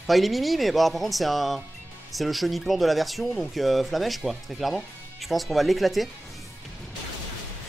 Enfin, il est mimi, mais bon, par contre, c'est un... C'est le chenipan de la version, donc euh, flamèche quoi, très clairement. Je pense qu'on va l'éclater.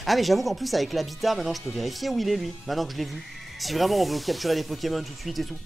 Ah mais j'avoue qu'en plus avec l'habitat, maintenant je peux vérifier où il est lui, maintenant que je l'ai vu. Si vraiment on veut capturer des Pokémon tout de suite et tout.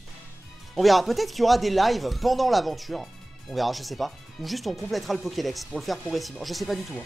On verra, peut-être qu'il y aura des lives pendant l'aventure. On verra, je sais pas. Ou juste on complétera le Pokédex pour le faire progressivement. Je sais pas du tout. Hein.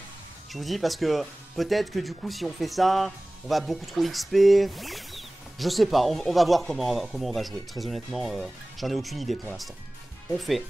Je vous dis parce que peut-être que du coup si on fait ça, on va beaucoup trop XP. Je sais pas, on, va voir comment, on va jouer. Très honnêtement, euh, j'en ai aucune idée pour l'instant. On fait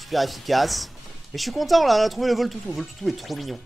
super efficace. Mais je suis content on a trouvé le Voltoutou. Voltoutou est trop mignon.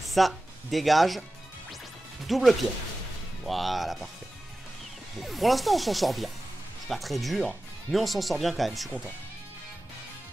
Ça dégage. Double pied. Voilà, parfait. pour l'instant, on s'en sort bien. C'est pas très dur, mais on s'en sort bien quand même, je suis content.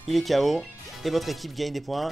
Il est KO. Et votre équipe gagne des points.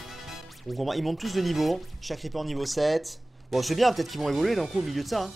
Ils montent tous de niveau. Chaque Reaper en niveau 7. Bon, c'est bien, peut-être qu'ils vont évoluer d'un coup au milieu de ça. Hein.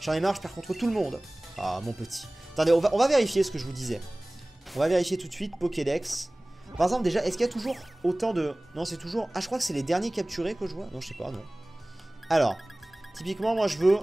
J'en ai marre, je perds contre tout le monde. Ah, mon petit. Attendez, on va, vérifier ce que je vous disais. On va vérifier tout de suite. Pokédex. Par exemple, déjà, est-ce qu'il y a toujours autant de... Non, c'est toujours... Ah, je crois que c'est les derniers capturés que je vois. Non, je sais pas, non. Alors, typiquement, moi, je veux...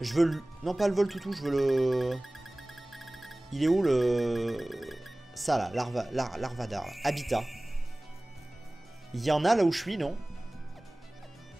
Je veux le... Non, pas le vol toutou, je veux le... Il est où le... Ça, là, Larva... Larvadar, Habitat. Il y en a là où je suis, non?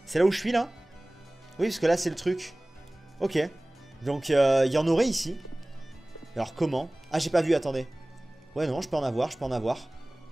C'est là où je suis, là? Oui, parce que là, c'est le truc. Ok. Donc, euh, il y en aurait ici. Alors, comment? Ah, j'ai pas vu, attendez. Ouais, non, je peux en avoir, je peux en avoir.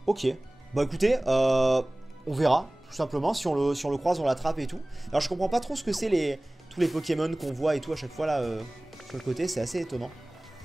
Ok. Bah écoutez, euh, on verra, tout simplement. Si on le, si on le croise, on l'attrape et tout. Alors je comprends pas trop ce que c'est les, tous les Pokémon qu'on voit et tout à chaque fois là euh, sur le côté. C'est assez étonnant.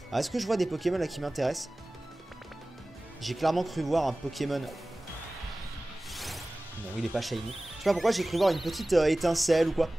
Alors est-ce que je vois des Pokémon là qui m'intéressent? J'ai clairement cru voir un Pokémon... Non, il est pas shiny. Je sais pas pourquoi j'ai cru voir une petite euh, étincelle ou quoi.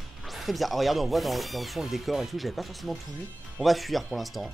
Très bizarre. Alors, regardez, on voit dans, dans, le fond le décor et tout. J'avais pas forcément tout vu. On va fuir pour l'instant.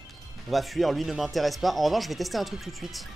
On va fuir. Lui ne m'intéresse pas. En revanche, je vais tester un truc tout de suite.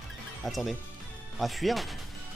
Attendez. On va fuir.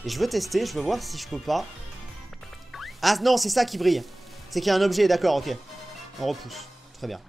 Et je veux tester. Je veux voir si je peux pas. Ah non, c'est ça qui brille. C'est qu'il y a un objet. D'accord, ok. On repousse. Très bien.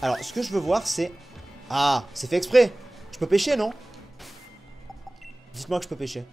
Alors, ce que je veux voir, c'est... Ah, c'est fait exprès. Je peux pêcher, non? Dites-moi que je peux pêcher.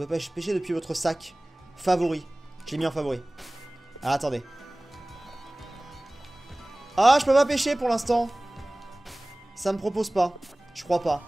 Vous pouvez pêcher depuis votre sac. Favori. Je l'ai mis en favori. Ah, attendez. Ah, je peux pas pêcher pour l'instant. Ça me propose pas. Je crois pas.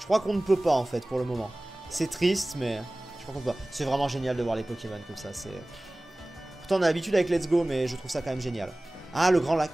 Je crois qu'on ne peut pas, en fait, pour le moment. C'est triste, mais je crois qu'on peut pas. C'est vraiment génial de voir les Pokémon comme ça. C'est... Pourtant, on a l'habitude avec Let's Go, mais je trouve ça quand même génial. Ah, le grand lac.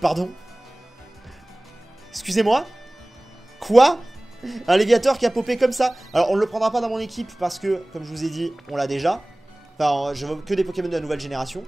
Pardon Excusez-moi Quoi? Un léviateur qui a popé comme ça Alors, on ne le prendra pas dans mon équipe parce que, comme je vous ai dit, on l'a déjà. Enfin, je veux que des Pokémon de la nouvelle génération.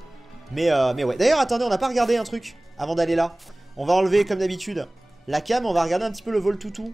Mais, euh, mais ouais. D'ailleurs, attendez, on n'a pas regardé un truc avant d'aller là. On va enlever, comme d'habitude, la cam. On va regarder un petit peu le vol toutou.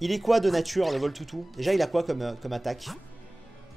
Il est quoi de nature, le vol toutou? Déjà, il a quoi comme, euh, attaque?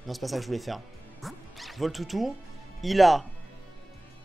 Non, c'est pas ça que je voulais faire. Vol toutou. Il a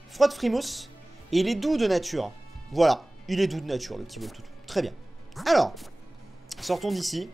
frotte frimousse. Et il est doux de nature. Voilà. Il est doux de nature, le petit vol toutou. Très bien. Alors, sortons d'ici.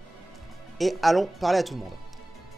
Et allons parler à tout le monde.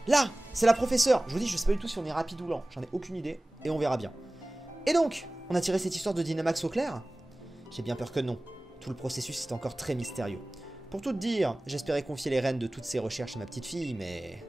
Là, c'est la professeure. Je vous dis, je sais pas du tout si on est rapide ou lent. J'en ai aucune idée. Et on verra bien. Et donc, on a tiré cette histoire de Dynamax au clair? J'ai bien peur que non. Tout le processus est encore très mystérieux. Pour tout dire, j'espérais confier les rênes de toutes ces recherches à ma petite fille, mais...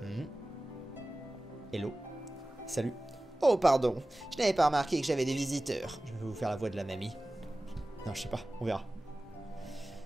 Hmm. Hello. Salut. Oh, pardon. Je n'avais pas remarqué que j'avais des visiteurs. Je vais vous faire la voix de la mamie. Non, je sais pas. On verra.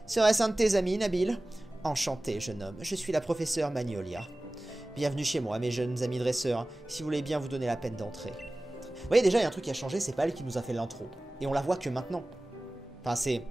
Serait-ce un de tes amis, Nabil Enchanté, jeune homme. Je suis la professeure Magnolia. Bienvenue chez moi, mes jeunes amis dresseurs. Si vous voulez bien vous donner la peine d'entrer. Vous voyez, déjà, il y a un truc qui a changé, c'est pas elle qui nous a fait l'intro. Et on la voit que maintenant. Enfin, c'est...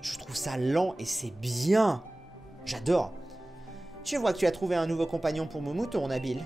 Je trouve ça lent et c'est bien. J'adore. Je vois que tu as trouvé un nouveau compagnon pour mon mouton, Nabil.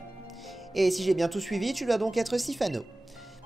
Et si j'ai bien tout suivi, tu dois donc être Sifano.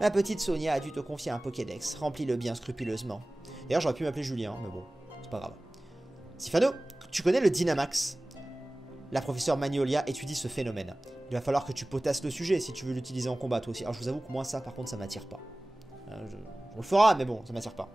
Ma petite Sonia a dû te confier un Pokédex? Remplis-le bien scrupuleusement. D'ailleurs, j'aurais pu m'appeler Julien, mais bon, pas grave. Sifano, tu connais le Dynamax? La professeure Magnolia étudie ce phénomène. Il va falloir que tu potasses le sujet si tu veux l'utiliser en combat toi aussi. Alors je vous avoue que moi ça par contre ça m'attire pas. Euh, on le fera mais bon ça m'attire pas.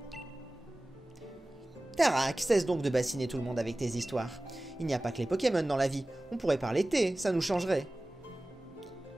Tarak, cesse donc de bassiner tout le monde avec tes histoires. Il n'y a pas que les Pokémon dans la vie. On pourrait parler thé, ça nous changerait.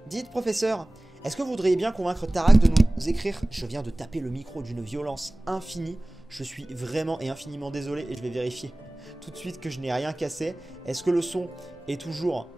Dites, professeur, est-ce que vous voudriez bien convaincre Tarak de nous écrire? Je viens de taper le micro d'une violence infinie. Je suis vraiment et infiniment désolé et je vais vérifier tout de suite que je n'ai rien cassé. Est-ce que le son est toujours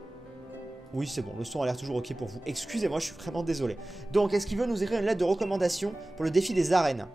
oui, c'est bon, le son a l'air toujours ok pour vous. Excusez-moi, je suis vraiment désolé. Donc, est-ce qu'il veut nous écrire une lettre de recommandation pour le défi des arènes?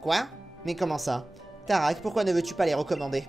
Quoi? Mais comment ça? Tarak, pourquoi ne veux-tu pas les recommander?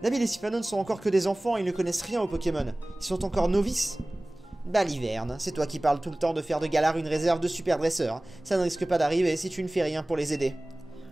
Nabil et Sifano ne sont encore que des enfants, ils ne connaissent rien aux Pokémon. Ils sont encore novices. Baliverne, c'est toi qui parles tout le temps de faire de Galar une réserve de super dresseurs. Ça ne risque pas d'arriver si tu ne fais rien pour les aider.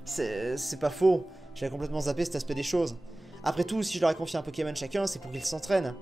C'est pas faux. J'ai complètement zappé cet aspect des choses. Après tout, si je leur ai confié un Pokémon chacun, c'est pour qu'ils s'entraînent.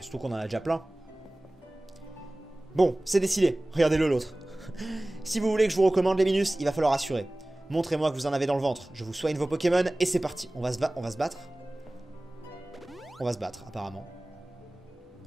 Surtout qu'on en a déjà plein. Bon, c'est décidé. Regardez-le l'autre. si vous voulez que je vous recommande les Minus, il va falloir assurer. Montrez-moi que vous en avez dans le ventre. Je vous soigne vos Pokémon et c'est parti. On va se battre On va se battre, apparemment.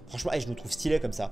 Franchement, je nous trouve stylé comme ça.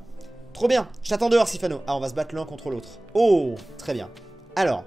Trop bien Je t'attends dehors, Sifano. Ah, on va se battre l'un contre l'autre. Oh Très bien. Alors,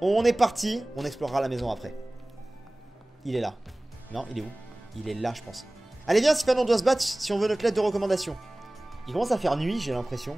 on est parti. On explorera la maison après. Il est là. Non, il est où? Il est là, je pense. Allez, viens, Sifano, on doit se battre si on veut notre lettre de recommandation. Il commence à faire nuit, j'ai l'impression.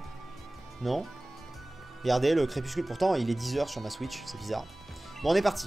Non Regardez, le crépuscule, pourtant, il est 10h sur ma Switch, c'est bizarre. Bon, on est parti.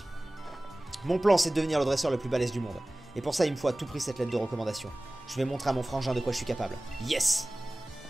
Mon plan, c'est de devenir le dresseur le plus balèze du monde. Et pour ça, il me faut à tout prix cette lettre de recommandation. Je vais montrer à mon frangin de quoi je suis capable. Yes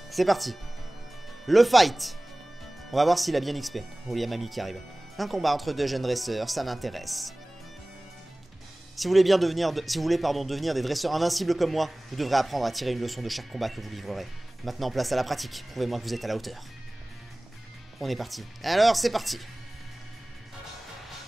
C'est parti. Le fight On va voir s'il a bien XP. Oh, il y a mamie qui arrive. Un combat entre deux jeunes dresseurs, ça m'intéresse. Si vous voulez bien devenir, si vous voulez pardon, devenir des dresseurs invincibles comme moi, vous devrez apprendre à tirer une leçon de chaque combat que vous livrerez. Maintenant, place à la pratique. Prouvez-moi que vous êtes à la hauteur. On est parti. Alors, c'est parti.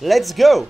Let's go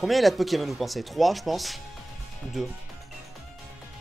Combien il a de Pokémon, vous pensez? 3, je pense Ou 2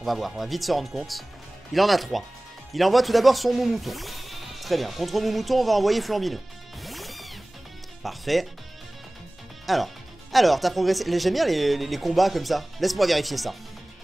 On va voir, on va vite se rendre compte. Il en a 3. Il envoie tout d'abord son Moumouton. Très bien. Contre Moumouton, on va envoyer Flambino. Parfait. Alors. Alors, t'as progressé. J'aime bien les, combats comme ça. Laisse-moi vérifier ça.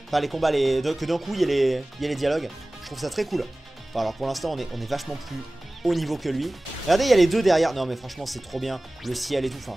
Enfin, les combats, les... que d'un coup, il y, les... y a les dialogues. Je trouve ça très cool. alors, pour l'instant, on est... on est vachement plus haut niveau que lui. Regardez, il y a les deux derrière. Non, mais franchement, c'est trop bien. Le ciel et tout. Enfin,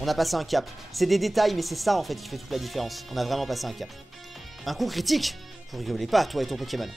on a passé un cap. C'est des détails, mais c'est ça, en fait, qui fait toute la différence. On a vraiment passé un cap. Un coup critique Vous rigolez pas, toi et ton Pokémon.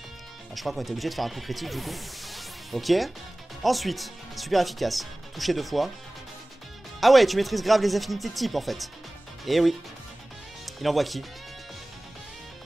Je crois qu'on était obligé de faire un coup critique, du coup. Ok. Ensuite, super efficace. Toucher deux fois. Ah ouais, tu maîtrises grave les affinités de type, en fait. Eh oui. Il envoie qui?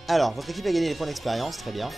Alors, votre équipe a gagné des points d'expérience, très bien.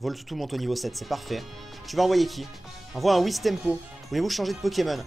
Voltutu monte au niveau 7, c'est parfait. Tu vas envoyer qui? Envoie un Tempo. Voulez-vous changer de Pokémon?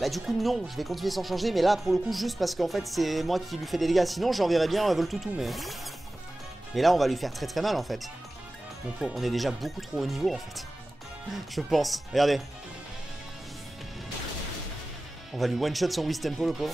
Bah du coup non, je vais continuer sans changer, mais là pour le coup juste parce qu'en fait c'est moi qui lui fais des dégâts. Sinon j'enverrais bien un Voltutu, mais... Mais là on va lui faire très très mal en fait. Donc on est déjà beaucoup trop haut niveau en fait. je pense. Regardez. On va lui one-shot son Tempo le pauvre.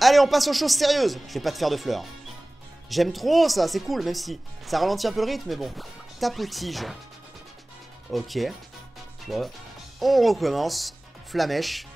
Allez, on passe aux choses sérieuses. Je vais pas te faire de fleurs. J'aime trop ça, c'est cool, même si ça ralentit un peu le rythme, mais bon. Tapotige. Ok. On recommence. Flamèche.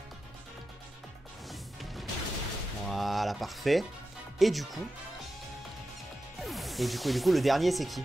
Voilà, parfait. Et du coup... Et du coup, du coup, le dernier, c'est qui?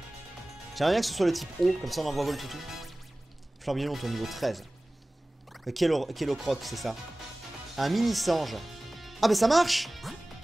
J'aimerais bien que ce soit le type O, comme ça on envoie vol toutou. Flambillon, au niveau 13. Le Croc, c'est ça. Un mini singe. Ah, mais ça marche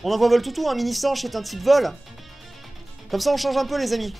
On envoie vol toutou, un mini singe, c'est un type vol. Comme ça, on change un peu, les amis.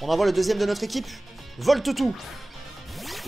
On envoie le deuxième de notre équipe. Vol toutou.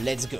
Let's go.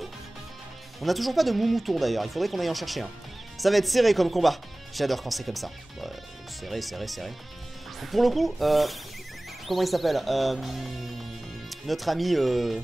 On n'a toujours pas de moumouton d'ailleurs, il faudrait qu'on aille en chercher un. Ça va être serré comme combat. J'adore quand c'est comme ça. serré, serré, serré. Pour le coup, euh, comment il s'appelle euh, Notre ami, euh,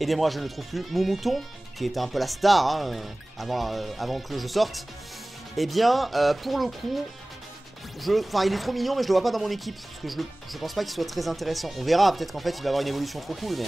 aidez-moi, je ne le trouve plus, Moumouton, qui était un peu la star hein, avant, que jeu sorte. Eh bien, pour le coup, je, il est trop mignon, mais je le vois pas dans mon équipe. Parce que je, le, je pense pas qu'il soit très intéressant. On verra, peut-être qu'en fait, il va avoir une évolution trop cool, mais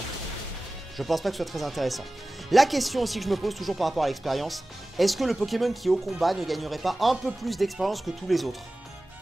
je pense pas que soit très intéressant. La question aussi que je me pose toujours par rapport à l'expérience, est-ce que le Pokémon qui est au combat ne gagnerait pas un peu plus d'expérience que tous les autres?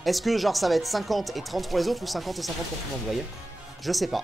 Est-ce que genre ça va être 50 et 30 pour les autres ou 50 et 50 pour tout le monde, vous voyez? Je sais pas.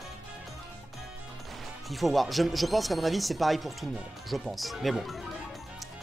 Il faut voir. Je, pense qu'à mon avis c'est pareil pour tout le monde, je pense. Mais bon.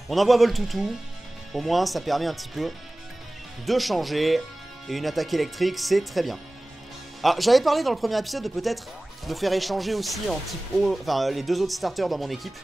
On envoie Voltoutou. Au moins ça permet un petit peu de changer. Et une attaque électrique, c'est très bien. Ah, j'avais parlé dans le premier épisode de peut-être me faire échanger aussi en type O, enfin les deux autres starters dans mon équipe.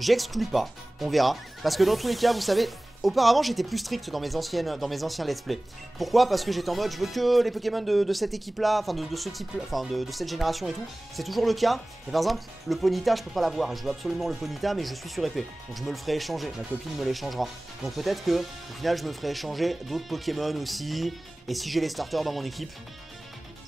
J'exclus pas, on verra. Parce que dans tous les cas, vous savez, auparavant j'étais plus strict dans mes, anciennes, dans mes anciens let's play. Pourquoi? Parce que j'étais en mode, je veux que les Pokémon de, cette équipe-là, enfin de, ce type, enfin de, cette génération et tout. C'est toujours le cas. Et par exemple, le Ponita, je peux pas l'avoir. Je veux absolument le Ponita, mais je suis sur épée. Donc je me le ferai échanger. Ma copine me l'échangera. Donc peut-être que, au final, je me ferai échanger d'autres Pokémon aussi. Et si j'ai les starters dans mon équipe,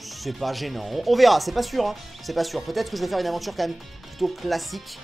c'est pas gênant. On, verra, c'est pas sûr, hein. C'est pas sûr. Peut-être que je vais faire une aventure quand même plutôt classique.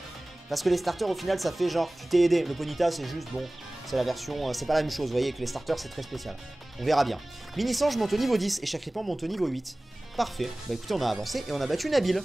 Parce que les starters, au final, ça fait genre, tu t'es aidé. Le Ponita, c'est juste, bon, c'est la version, euh, c'est pas la même chose. Vous voyez que les starters, c'est très spécial. On verra bien. Mini-Sange monte au niveau 10 et Chakripan monte au niveau 8. Parfait. Bah écoutez, on a avancé et on a battu Nabil.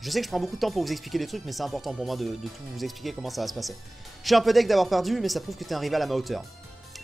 Je sais que je prends beaucoup de temps pour vous expliquer des trucs, mais c'est important pour moi de, tout vous expliquer comment ça va se passer. Je suis un peu deck d'avoir perdu, mais ça prouve que t'es un rival à ma hauteur.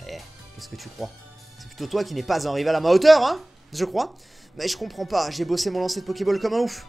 Eh, qu'est-ce que tu crois? C'est plutôt toi qui n'es pas un rival à ma hauteur, hein Je crois. Mais je comprends pas, j'ai bossé mon lancer de Pokéball comme un ouf.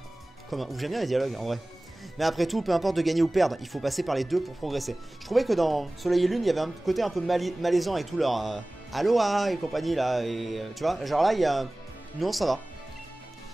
Comme un ouf, j'aime bien les dialogues en vrai. Mais après tout, peu importe de gagner ou perdre, il faut passer par les deux pour progresser. Je trouvais que dans Soleil et Lune, il y avait un côté un peu malaisant avec tout leur euh, Aloha et compagnie là. Et euh, tu vois, genre là, il y a. Non, ça va.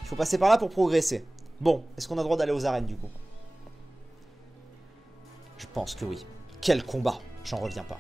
Il faut passer par là pour progresser. Bon, est-ce qu'on a le droit d'aller aux arènes du coup? Je pense que oui. Quel combat J'en reviens pas.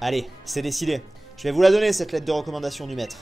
Allez, c'est décidé. Je vais vous la donner cette lettre de recommandation du maître.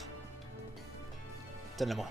Donne-la moi.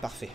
Parfait.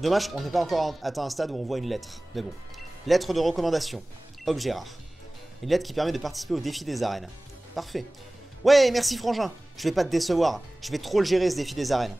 Dommage qu'on n'ait pas encore atteint un stade où on voit une lettre. Mais bon. Lettre de recommandation. Objet rare. Une lettre qui permet de participer au défi des arènes. Parfait. Ouais, merci Frangin. Je vais pas te décevoir. Je vais trop le gérer ce défi des arènes.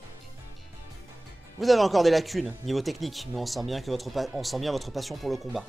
Vous avez encore des lacunes niveau technique, mais on sent bien, que on votre passion pour le combat.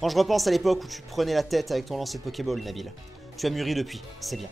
Quand je repense à l'époque où tu prenais la tête avec ton lancer de Pokéball, Nabil, tu as mûri depuis, c'est bien.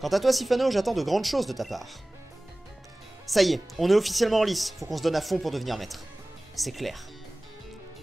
Quant à toi, Sifano, j'attends de grandes choses de ta part. Ça y est, on est officiellement en lice. Faut qu'on se donne à fond pour devenir maître. C'est clair.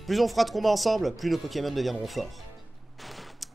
Plus on fera de combats ensemble, plus nos Pokémon deviendront forts.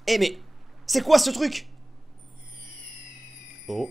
Eh mais, c'est quoi ce truc? Oh.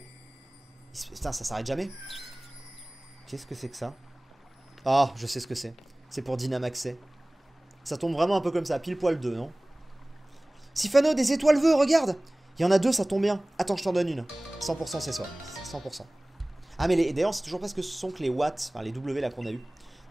Putain, ça s'arrête jamais. Qu'est-ce que c'est que ça? Ah, je sais ce que c'est. C'est pour Dynamaxer. Ça tombe vraiment un peu comme ça, pile poil 2, non? Sifano, des étoiles vœux, regarde Il y en a deux, ça tombe bien. Attends, je t'en donne une. 100% c'est ça. 100%. Ah, mais d'ailleurs, c'est toujours parce que ce sont que les watts, enfin les W là qu'on a eu.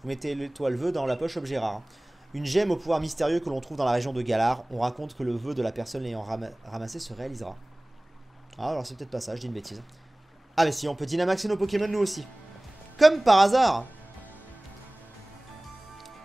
Vous mettez l'étoile vœu dans la poche objet rare. Une gemme au pouvoir mystérieux que l'on trouve dans la région de Galar. On raconte que le vœu de la personne l'ayant ramassé se réalisera. Ah, alors c'est peut-être pas ça, je dis une bêtise. Ah, mais si, on peut dynamaxer nos Pokémon nous aussi. Comme par hasard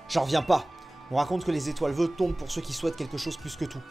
J'en reviens pas. On raconte que les étoiles vœux tombent pour ceux qui souhaitent quelque chose plus que tout.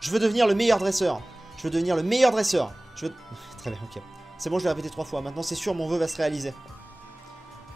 Je veux devenir le meilleur dresseur. Je veux devenir le meilleur dresseur. Je veux... Très bien, ok. C'est bon, je l'ai répété trois fois. Maintenant, c'est sûr, mon vœu va se réaliser.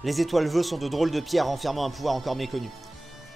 Les étoiles vœux sont de drôles de pierres renfermant un pouvoir encore méconnu.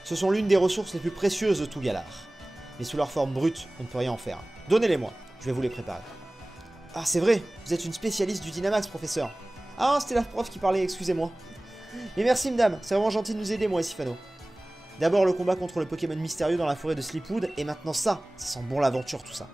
Ce sont l'une des ressources les plus précieuses de tout Galar. Mais sous leur forme brute, on ne peut rien en faire. Donnez-les-moi, je vais vous les préparer. Ah, c'est vrai, vous êtes une spécialiste du Dynamax, professeur. Ah, c'était la prof qui parlait, excusez-moi. Mais merci, madame, c'est vraiment gentil de nous aider, moi et Sifano. D'abord le combat contre le Pokémon mystérieux dans la forêt de Sleepwood, et maintenant ça, ça sent bon l'aventure tout ça.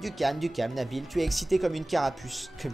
Du calme, du calme, Nabil, tu es excité comme une carapuce.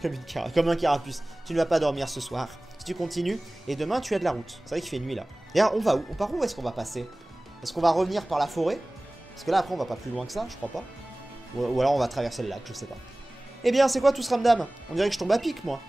Comme, une un carapuce. Tu ne vas pas dormir ce soir. Si tu continues, et demain tu as de la route. C'est vrai qu'il fait nuit là. D'ailleurs, on va où? On part où est-ce qu'on va passer? Est-ce qu'on va revenir par la forêt? Parce que là après on va pas plus loin que ça, je crois pas. Ou, alors on va traverser le lac, je sais pas. Eh bien, c'est quoi tout ce ramdam? On dirait que je tombe à pic, moi.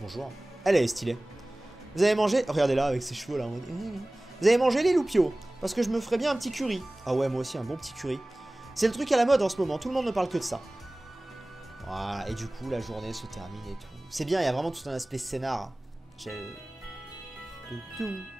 Bonjour. Elle, est stylée. Vous avez mangé... Regardez là, avec ses cheveux, là. Vous avez mangé les loupiaux Parce que je me ferais bien un petit curry. Ah ouais, moi aussi, un bon petit curry. C'est le truc à la mode en ce moment. Tout le monde ne parle que de ça. Voilà. Et du coup, la journée se termine et tout. C'est bien, il y a vraiment tout un aspect scénar.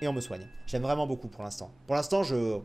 Et on me soigne. J'aime vraiment beaucoup pour l'instant. Pour l'instant, je...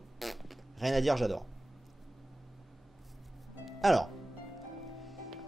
Rien à dire, j'adore. Alors.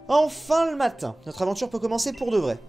Enfin le matin. Notre aventure peut commencer pour de vrai.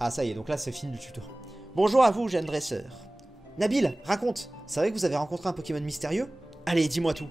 Ah, ça y est, donc là, c'est fini le tuto. Bonjour à vous, jeune dresseur. Nabil, raconte. C'est vrai que vous avez rencontré un Pokémon mystérieux? Allez, dis-moi tout.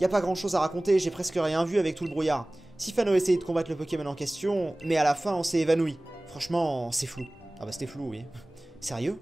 Y a pas grand chose à raconter, j'ai presque rien vu avec tout le brouillard. Sifano a essayé de combattre le Pokémon en question, mais à la fin, on s'est évanoui. Franchement, c'est flou. Ah bah c'était flou, oui. Sérieux?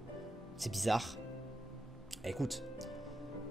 C'est bizarre. Écoute.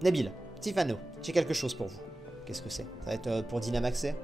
Nabil, Sifano, j'ai quelque chose pour vous. Qu'est-ce que c'est? Ça va être euh, pour Dynamaxer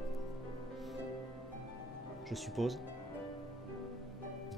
Je suppose.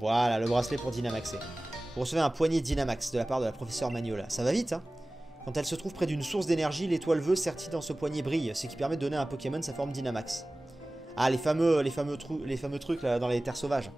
Voilà, le bracelet pour Dynamaxer. Vous recevez un poignet Dynamax de la part de la professeure Magnola. Ça va vite, hein? Quand elle se trouve près d'une source d'énergie, l'étoile vœu sertie dans ce poignet brille, ce qui permet de donner à un Pokémon sa forme Dynamax. Ah, les fameux, les fameux, les fameux trucs là, dans les terres sauvages.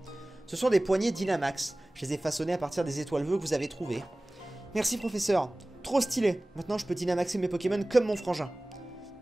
Ce sont des poignées Dynamax. Je les ai façonnés à partir des étoiles vœux que vous avez trouvées. Merci, professeur. Trop stylé. Maintenant, je peux Dynamaxer mes Pokémon comme mon frangin.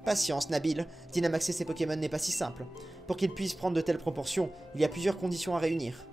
Patience, Nabil. Dynamaxer ces Pokémon n'est pas si simple. Pour qu'ils puissent prendre de telles proportions, il y a plusieurs conditions à réunir.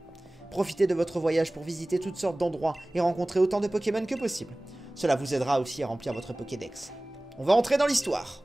Profitez de votre voyage pour visiter toutes sortes d'endroits et rencontrer autant de Pokémon que possible. Cela vous aidera aussi à remplir votre Pokédex. On va entrer dans l'histoire.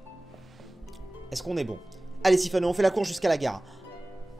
Est-ce qu'on est bon? Allez Sifano, on fait la course jusqu'à la gare.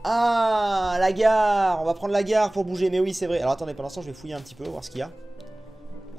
Ah, la gare On va prendre la gare pour bouger, mais oui c'est vrai. Alors attendez, pour l'instant je vais fouiller un petit peu, voir ce qu'il y a.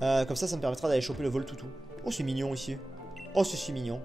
Euh, comme ça, ça me permettra d'aller choper le vol toutou. Oh, c'est mignon ici. Oh, c'est si mignon.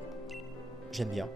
J'aime bien.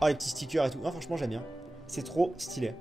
Oh, les petits stickers et tout. Ah, franchement, j'aime bien. C'est trop stylé.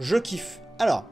Je kiffe. Alors,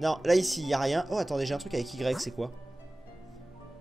non, là ici, il n'y a rien. Oh, attendez, j'ai un truc avec Y, c'est quoi?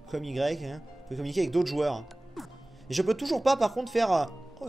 Comme Y, hein On peut communiquer avec d'autres joueurs. Et je peux toujours pas, par contre, faire... Euh, oh,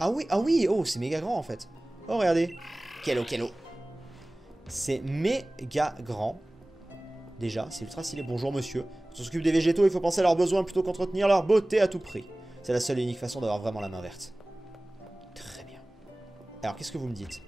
Ah oui, ah oui, oh, c'est méga grand, en fait. Oh, regardez. Kello, kello. C'est méga grand. Déjà, c'est ultra stylé. Bonjour, monsieur. Quand on s'occupe des végétaux, il faut penser à leurs besoins plutôt qu'entretenir leur beauté à tout prix. C'est la seule et unique façon d'avoir vraiment la main verte. Très bien. Alors, qu'est-ce que vous me dites?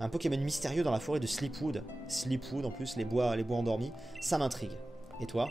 Un Pokémon mystérieux dans la forêt de Sleepwood. Sleepwood, en plus, les bois, les bois endormis. Ça m'intrigue. Et toi?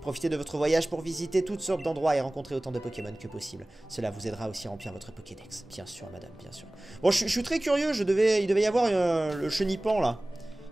Profitez de votre voyage pour visiter toutes sortes d'endroits et rencontrer autant de Pokémon que possible. Cela vous aidera aussi à remplir votre Pokédex. Bien sûr, madame, bien sûr. Bon, je, suis très curieux. Je devais, il devait y avoir euh, le chenipan, là.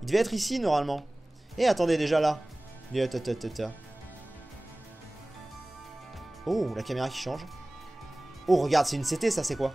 Il devait être ici, normalement. Et attendez, déjà là. Oh, la caméra qui change. Oh, regarde, c'est une CT, ça, c'est quoi?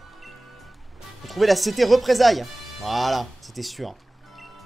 Vous trouvez la CT représailles voilà, c'était sûr.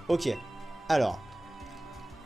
Ok. Alors.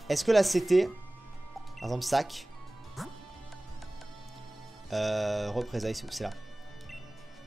Est-ce que la CT... Par exemple, sac. Euh, représailles, c'est là.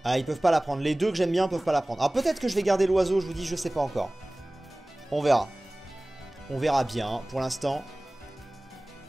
Ah, ils peuvent pas la prendre. Les deux que j'aime bien peuvent pas la prendre. Alors peut-être que je vais garder l'oiseau, je vous dis, je sais pas encore. On verra. On verra bien. Pour l'instant...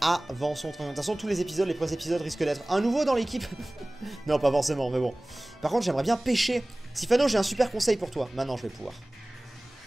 avançons. De toute façon, tous les épisodes, les premiers épisodes risquent d'être un nouveau dans l'équipe. non, pas forcément, mais bon. Par contre, j'aimerais bien pêcher. Sifano, j'ai un super conseil pour toi. Maintenant, je vais pouvoir.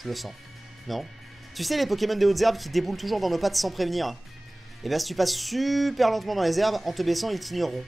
Le sens. Non Tu sais, les Pokémon des hautes herbes qui déboulent toujours dans nos pattes sans prévenir Et eh bien, si tu passes super lentement dans les herbes, en te baissant, ils t'ignoreront.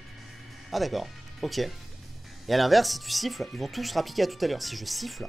Ah, d'accord. Ok. Et à l'inverse, si tu siffles, ils vont tous rappiquer à tout à l'heure. Si je siffle,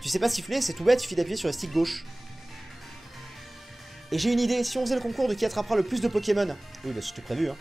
tu sais pas siffler, c'est tout bête, il suffit d'appuyer sur le stick gauche. Et j'ai une idée, si on faisait le concours de qui attrapera le plus de Pokémon Oui, bah c'était prévu, hein.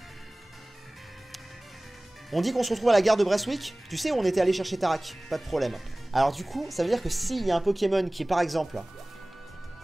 On dit qu'on se retrouve à la gare de Brestwick. Tu sais où on était allé chercher Tarak Pas de problème. Alors du coup, ça veut dire que s'il y a un Pokémon qui est par exemple...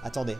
Attendez.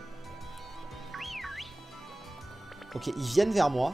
Ok, ils viennent vers moi.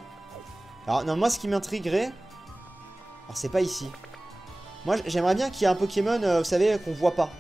Alors non, moi ce qui m'intriguerait... Alors c'est pas ici. Moi j'aimerais bien qu'il y ait un Pokémon, euh, vous savez, qu'on voit pas.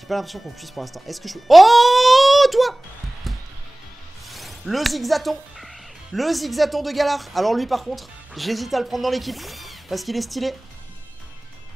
J'ai pas l'impression qu'on puisse pour l'instant. Est-ce que je... Oh Toi Le zigzaton Le zigzaton de Galar Alors lui par contre, j'hésite à le prendre dans l'équipe. Parce qu'il est stylé.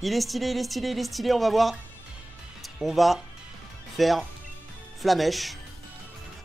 Il est stylé, il est stylé, il est stylé. On va voir. On va faire Flamèche.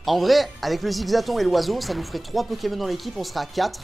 En vrai, avec le zigzaton et l'oiseau, ça nous ferait 3 Pokémon dans l'équipe. On sera à 4.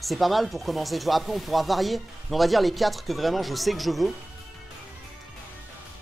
C'est pas mal pour commencer. Tu vois, après, on pourra varier. Mais on va dire les 4 que vraiment je sais que je veux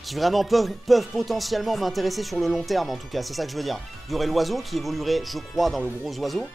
qui vraiment peuvent, potentiellement m'intéresser sur le long terme en tout cas, c'est ça que je veux dire. Il y aurait l'oiseau qui évoluerait, je crois, dans le gros oiseau.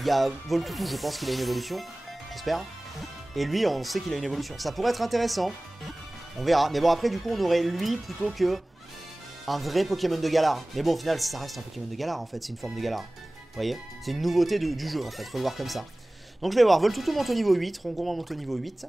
Il y a Voltutu, je pense qu'il a une évolution, j'espère. Et lui, on sait qu'il a une évolution. Ça pourrait être intéressant, on verra. Mais bon, après, du coup, on aurait lui plutôt que un vrai Pokémon de Galar. Mais bon, au final, ça reste un Pokémon de Galar, en fait, c'est une forme de Galar. Vous voyez? C'est une nouveauté du jeu, en fait, faut le voir comme ça. Donc je vais voir, Voltutu monte au niveau 8, Rongon monte au niveau 8.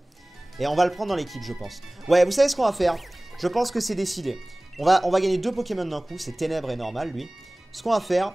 Et on va le prendre dans l'équipe, je pense. Ouais, vous savez ce qu'on va faire? Je pense que c'est décidé. On va, on va gagner deux Pokémon d'un coup. C'est Ténèbres et Normal, lui. Ce qu'on va faire,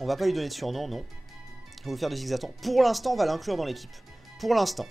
on va pas lui donner de surnom, non. On va lui faire des Zigzatons. Pour l'instant, on va l'inclure dans l'équipe. Pour l'instant.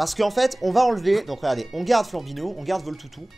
Parce qu'en fait, on va enlever... Donc regardez, on garde Flambino, on garde Voltutu.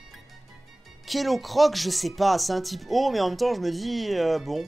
Kellocroc, je sais pas. C'est un type haut, mais en même temps, je me dis... Euh, bon.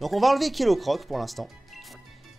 Donc on va enlever Kellocroc pour l'instant.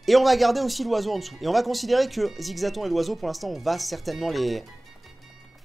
Et on va garder aussi l'oiseau en dessous. Et on va considérer que Zigzaton et l'oiseau, pour l'instant, on va certainement les...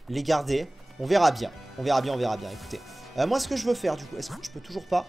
Les garder. On verra bien. On verra bien, on verra bien. Écoutez. Euh, moi, ce que je veux faire, du coup, est-ce que je peux toujours pas?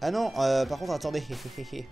Ah non, euh, par contre, attendez.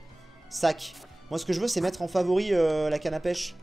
Sac. Moi, ce que je veux, c'est mettre en favori la canne à pêche.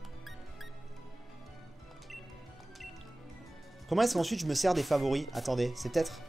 Comment est-ce qu'ensuite je me sers des favoris Attendez, c'est peut-être...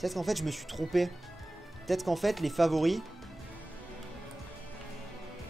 Peut-être qu'en fait, je me suis trompé. Peut-être qu'en fait, les favoris...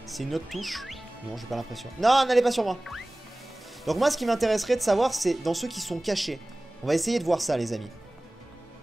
C'est une autre touche. Non, j'ai pas l'impression. Non, n'allez pas sur moi. Donc moi, ce qui m'intéresserait de savoir, c'est dans ceux qui sont cachés. On va essayer de voir ça, les amis.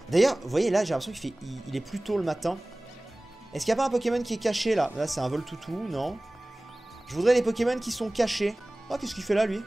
D'ailleurs, vous voyez, là, j'ai l'impression qu'il il, est plus tôt le matin. Est-ce qu'il n'y a pas un Pokémon qui est caché, là? Là, c'est un Voltoutou, non? Je voudrais les Pokémon qui sont cachés. Oh, qu'est-ce qu'il fait là, lui?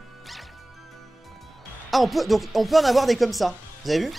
Ah, on peut, donc, on peut en avoir des comme ça. Vous avez vu?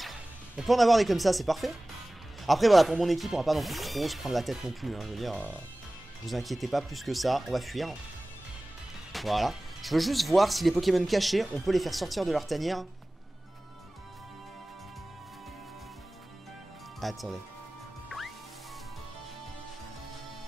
On peut en avoir des comme ça, c'est parfait. Après, voilà, pour mon équipe, on va pas non plus trop se prendre la tête non plus. Hein, je veux dire, euh, vous inquiétez pas plus que ça. On va fuir. Voilà. Je veux juste voir si les Pokémon cachés, on peut les faire sortir de leur tanière. Attendez.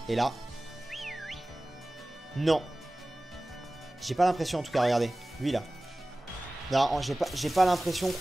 Et là. Non. J'ai pas l'impression en tout cas, regardez. Lui là. Non, j'ai pas, pas l'impression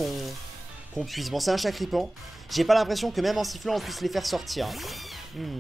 qu'on puisse. Bon, c'est un chacripant. J'ai pas l'impression que même en sifflant, on puisse les faire sortir. Hmm.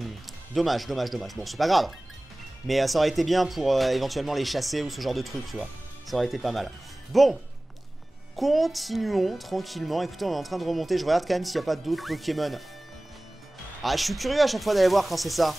Dommage, dommage, dommage. Bon, c'est pas grave. Mais euh, ça aurait été bien pour euh, éventuellement les chasser ou ce genre de truc, tu vois. Ça aurait été pas mal. Bon, continuons tranquillement. Écoutez, on est en train de remonter. Je regarde quand même s'il n'y a pas d'autres Pokémon. Ah, je suis curieux à chaque fois d'aller voir quand c'est ça.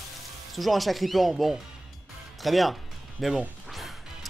C'est toujours un chacripant. Bon, très bien. Mais bon,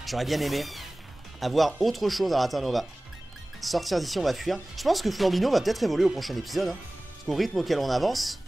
j'aurais bien aimé avoir autre chose. Alors attends, on va sortir d'ici, on va fuir. Je pense que Flambino va peut-être évoluer au prochain épisode. Hein. Parce qu'au rythme auquel on avance,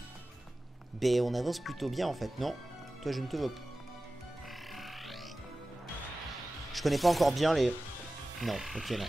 ben on avance plutôt bien en fait, non? Toi, je ne te veux pas. Je connais pas encore bien les... Non, ok, non.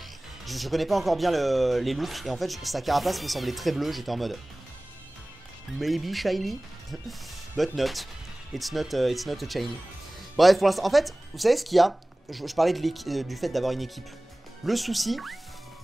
Je, connais pas encore bien les looks. Et en fait, sa carapace me semblait très bleue. J'étais en mode... Maybe shiny? But not. It's not, uh, it's not a shiny. Bref, pour l'instant... En fait, vous savez ce qu'il y a? Je, parlais euh, du fait d'avoir une équipe. Le souci...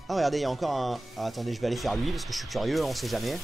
Ah, regardez, il y a encore un... Ah, attendez, je vais aller faire lui parce que je suis curieux, on sait jamais.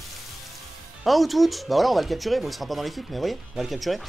Un ou tout Bah voilà, on va le capturer. Bon, il sera pas dans l'équipe, mais vous voyez, on va le capturer.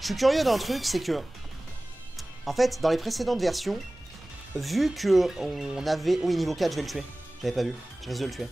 Je suis curieux d'un truc, c'est que en fait, dans les précédentes versions, vu que on avait... Oui, niveau 4, je vais le tuer. J'avais pas vu. Je risque de le tuer.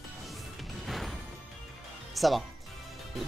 Ça va.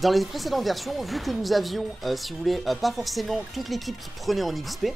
dans les précédentes versions, vu que nous avions, euh, si vous voulez, euh, pas forcément toute l'équipe qui prenait en XP,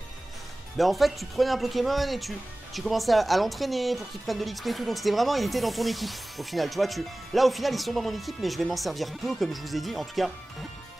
ben en fait, tu prenais un Pokémon et tu, tu commençais à, l'entraîner pour qu'il prenne de l'XP et tout. Donc c'était vraiment, il était dans ton équipe au final. Tu vois, tu là au final, ils sont dans mon équipe, mais je vais m'en servir peu, comme je vous ai dit. En tout cas,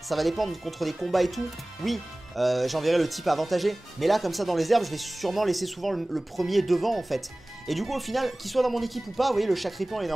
ça va dépendre contre des combats et tout. Oui, euh, j'enverrai le type avantagé. Mais là, comme ça, dans les herbes, je vais sûrement laisser souvent le, premier devant, en fait. Et du coup, au final, qu'il soit dans mon équipe ou pas, vous voyez, le Chacripan, il,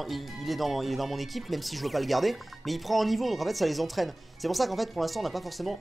il, est dans, il est dans mon équipe, même si je veux pas le garder. Mais il prend en niveau, donc en fait, ça les entraîne. C'est pour ça qu'en fait, pour l'instant, on n'a pas forcément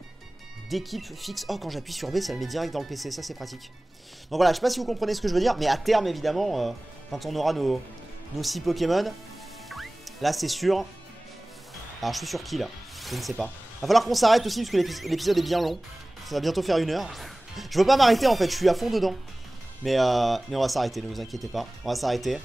d'équipe fixe. Oh, quand j'appuie sur B, ça le met direct dans le PC, ça c'est pratique. Donc voilà, je sais pas si vous comprenez ce que je veux dire, mais à terme, évidemment, euh, quand on aura nos, nos 6 Pokémon, là c'est sûr. Alors, je suis sur qui là? Je ne sais pas. Va falloir qu'on s'arrête aussi, parce que l'épisode est bien long. Ça va bientôt faire une heure. Je veux pas m'arrêter en fait, je suis à fond dedans. Mais, euh, mais on va s'arrêter, ne vous inquiétez pas. On va s'arrêter.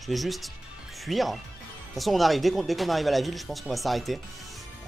Je vais juste fuir. De toute façon, on arrive. Dès qu'on arrive à la ville, je pense qu'on va s'arrêter.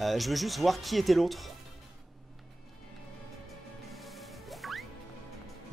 Euh, je veux juste voir qui était l'autre.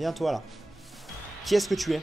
Viens toi là. Qui est-ce que tu es?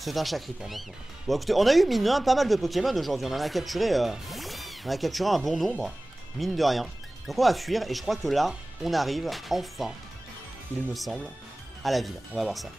C'est un chacripan donc non. Bon écoutez, on a eu mine pas mal de Pokémon aujourd'hui. On en a capturé euh, on a capturé un bon nombre. Mine de rien. Donc on va fuir et je crois que là, on arrive enfin, il me semble, à la ville. On va voir ça.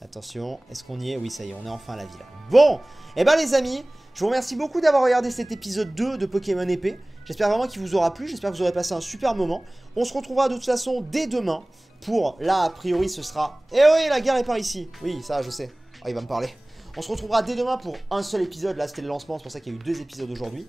Attention, est-ce qu'on y est? Oui, ça y est, on est enfin à la ville. Bon, eh ben les amis, je vous remercie beaucoup d'avoir regardé cet épisode 2 de Pokémon épée. J'espère vraiment qu'il vous aura plu, j'espère que vous aurez passé un super moment. On se retrouvera de toute façon dès demain pour, là a priori ce sera... Eh oui, la guerre est par ici Oui, ça je sais. Oh, il va me parler. On se retrouvera dès demain pour un seul épisode, là c'était le lancement, c'est pour ça qu'il y a eu deux épisodes aujourd'hui.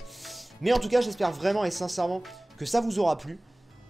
Mais en tout cas, j'espère vraiment et sincèrement que ça vous aura plu.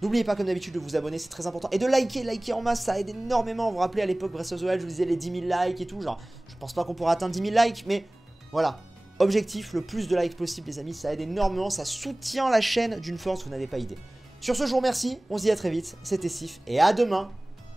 N'oubliez pas comme d'habitude de vous abonner, c'est très important. Et de liker, liker en masse, ça aide énormément. Vous vous rappelez à l'époque Breath of the Wild, je vous disais les 10 000 likes et tout. Genre, je pense pas qu'on pourra atteindre 10 000 likes, mais voilà. Objectif, le plus de likes possible les amis, ça aide énormément, ça soutient la chaîne d'une force, vous n'avez pas idée. Sur ce, je vous remercie, on se dit à très vite, c'était Sif, et à demain,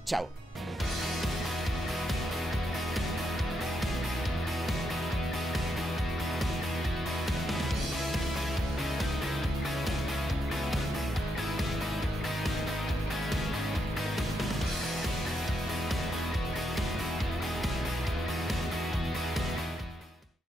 ciao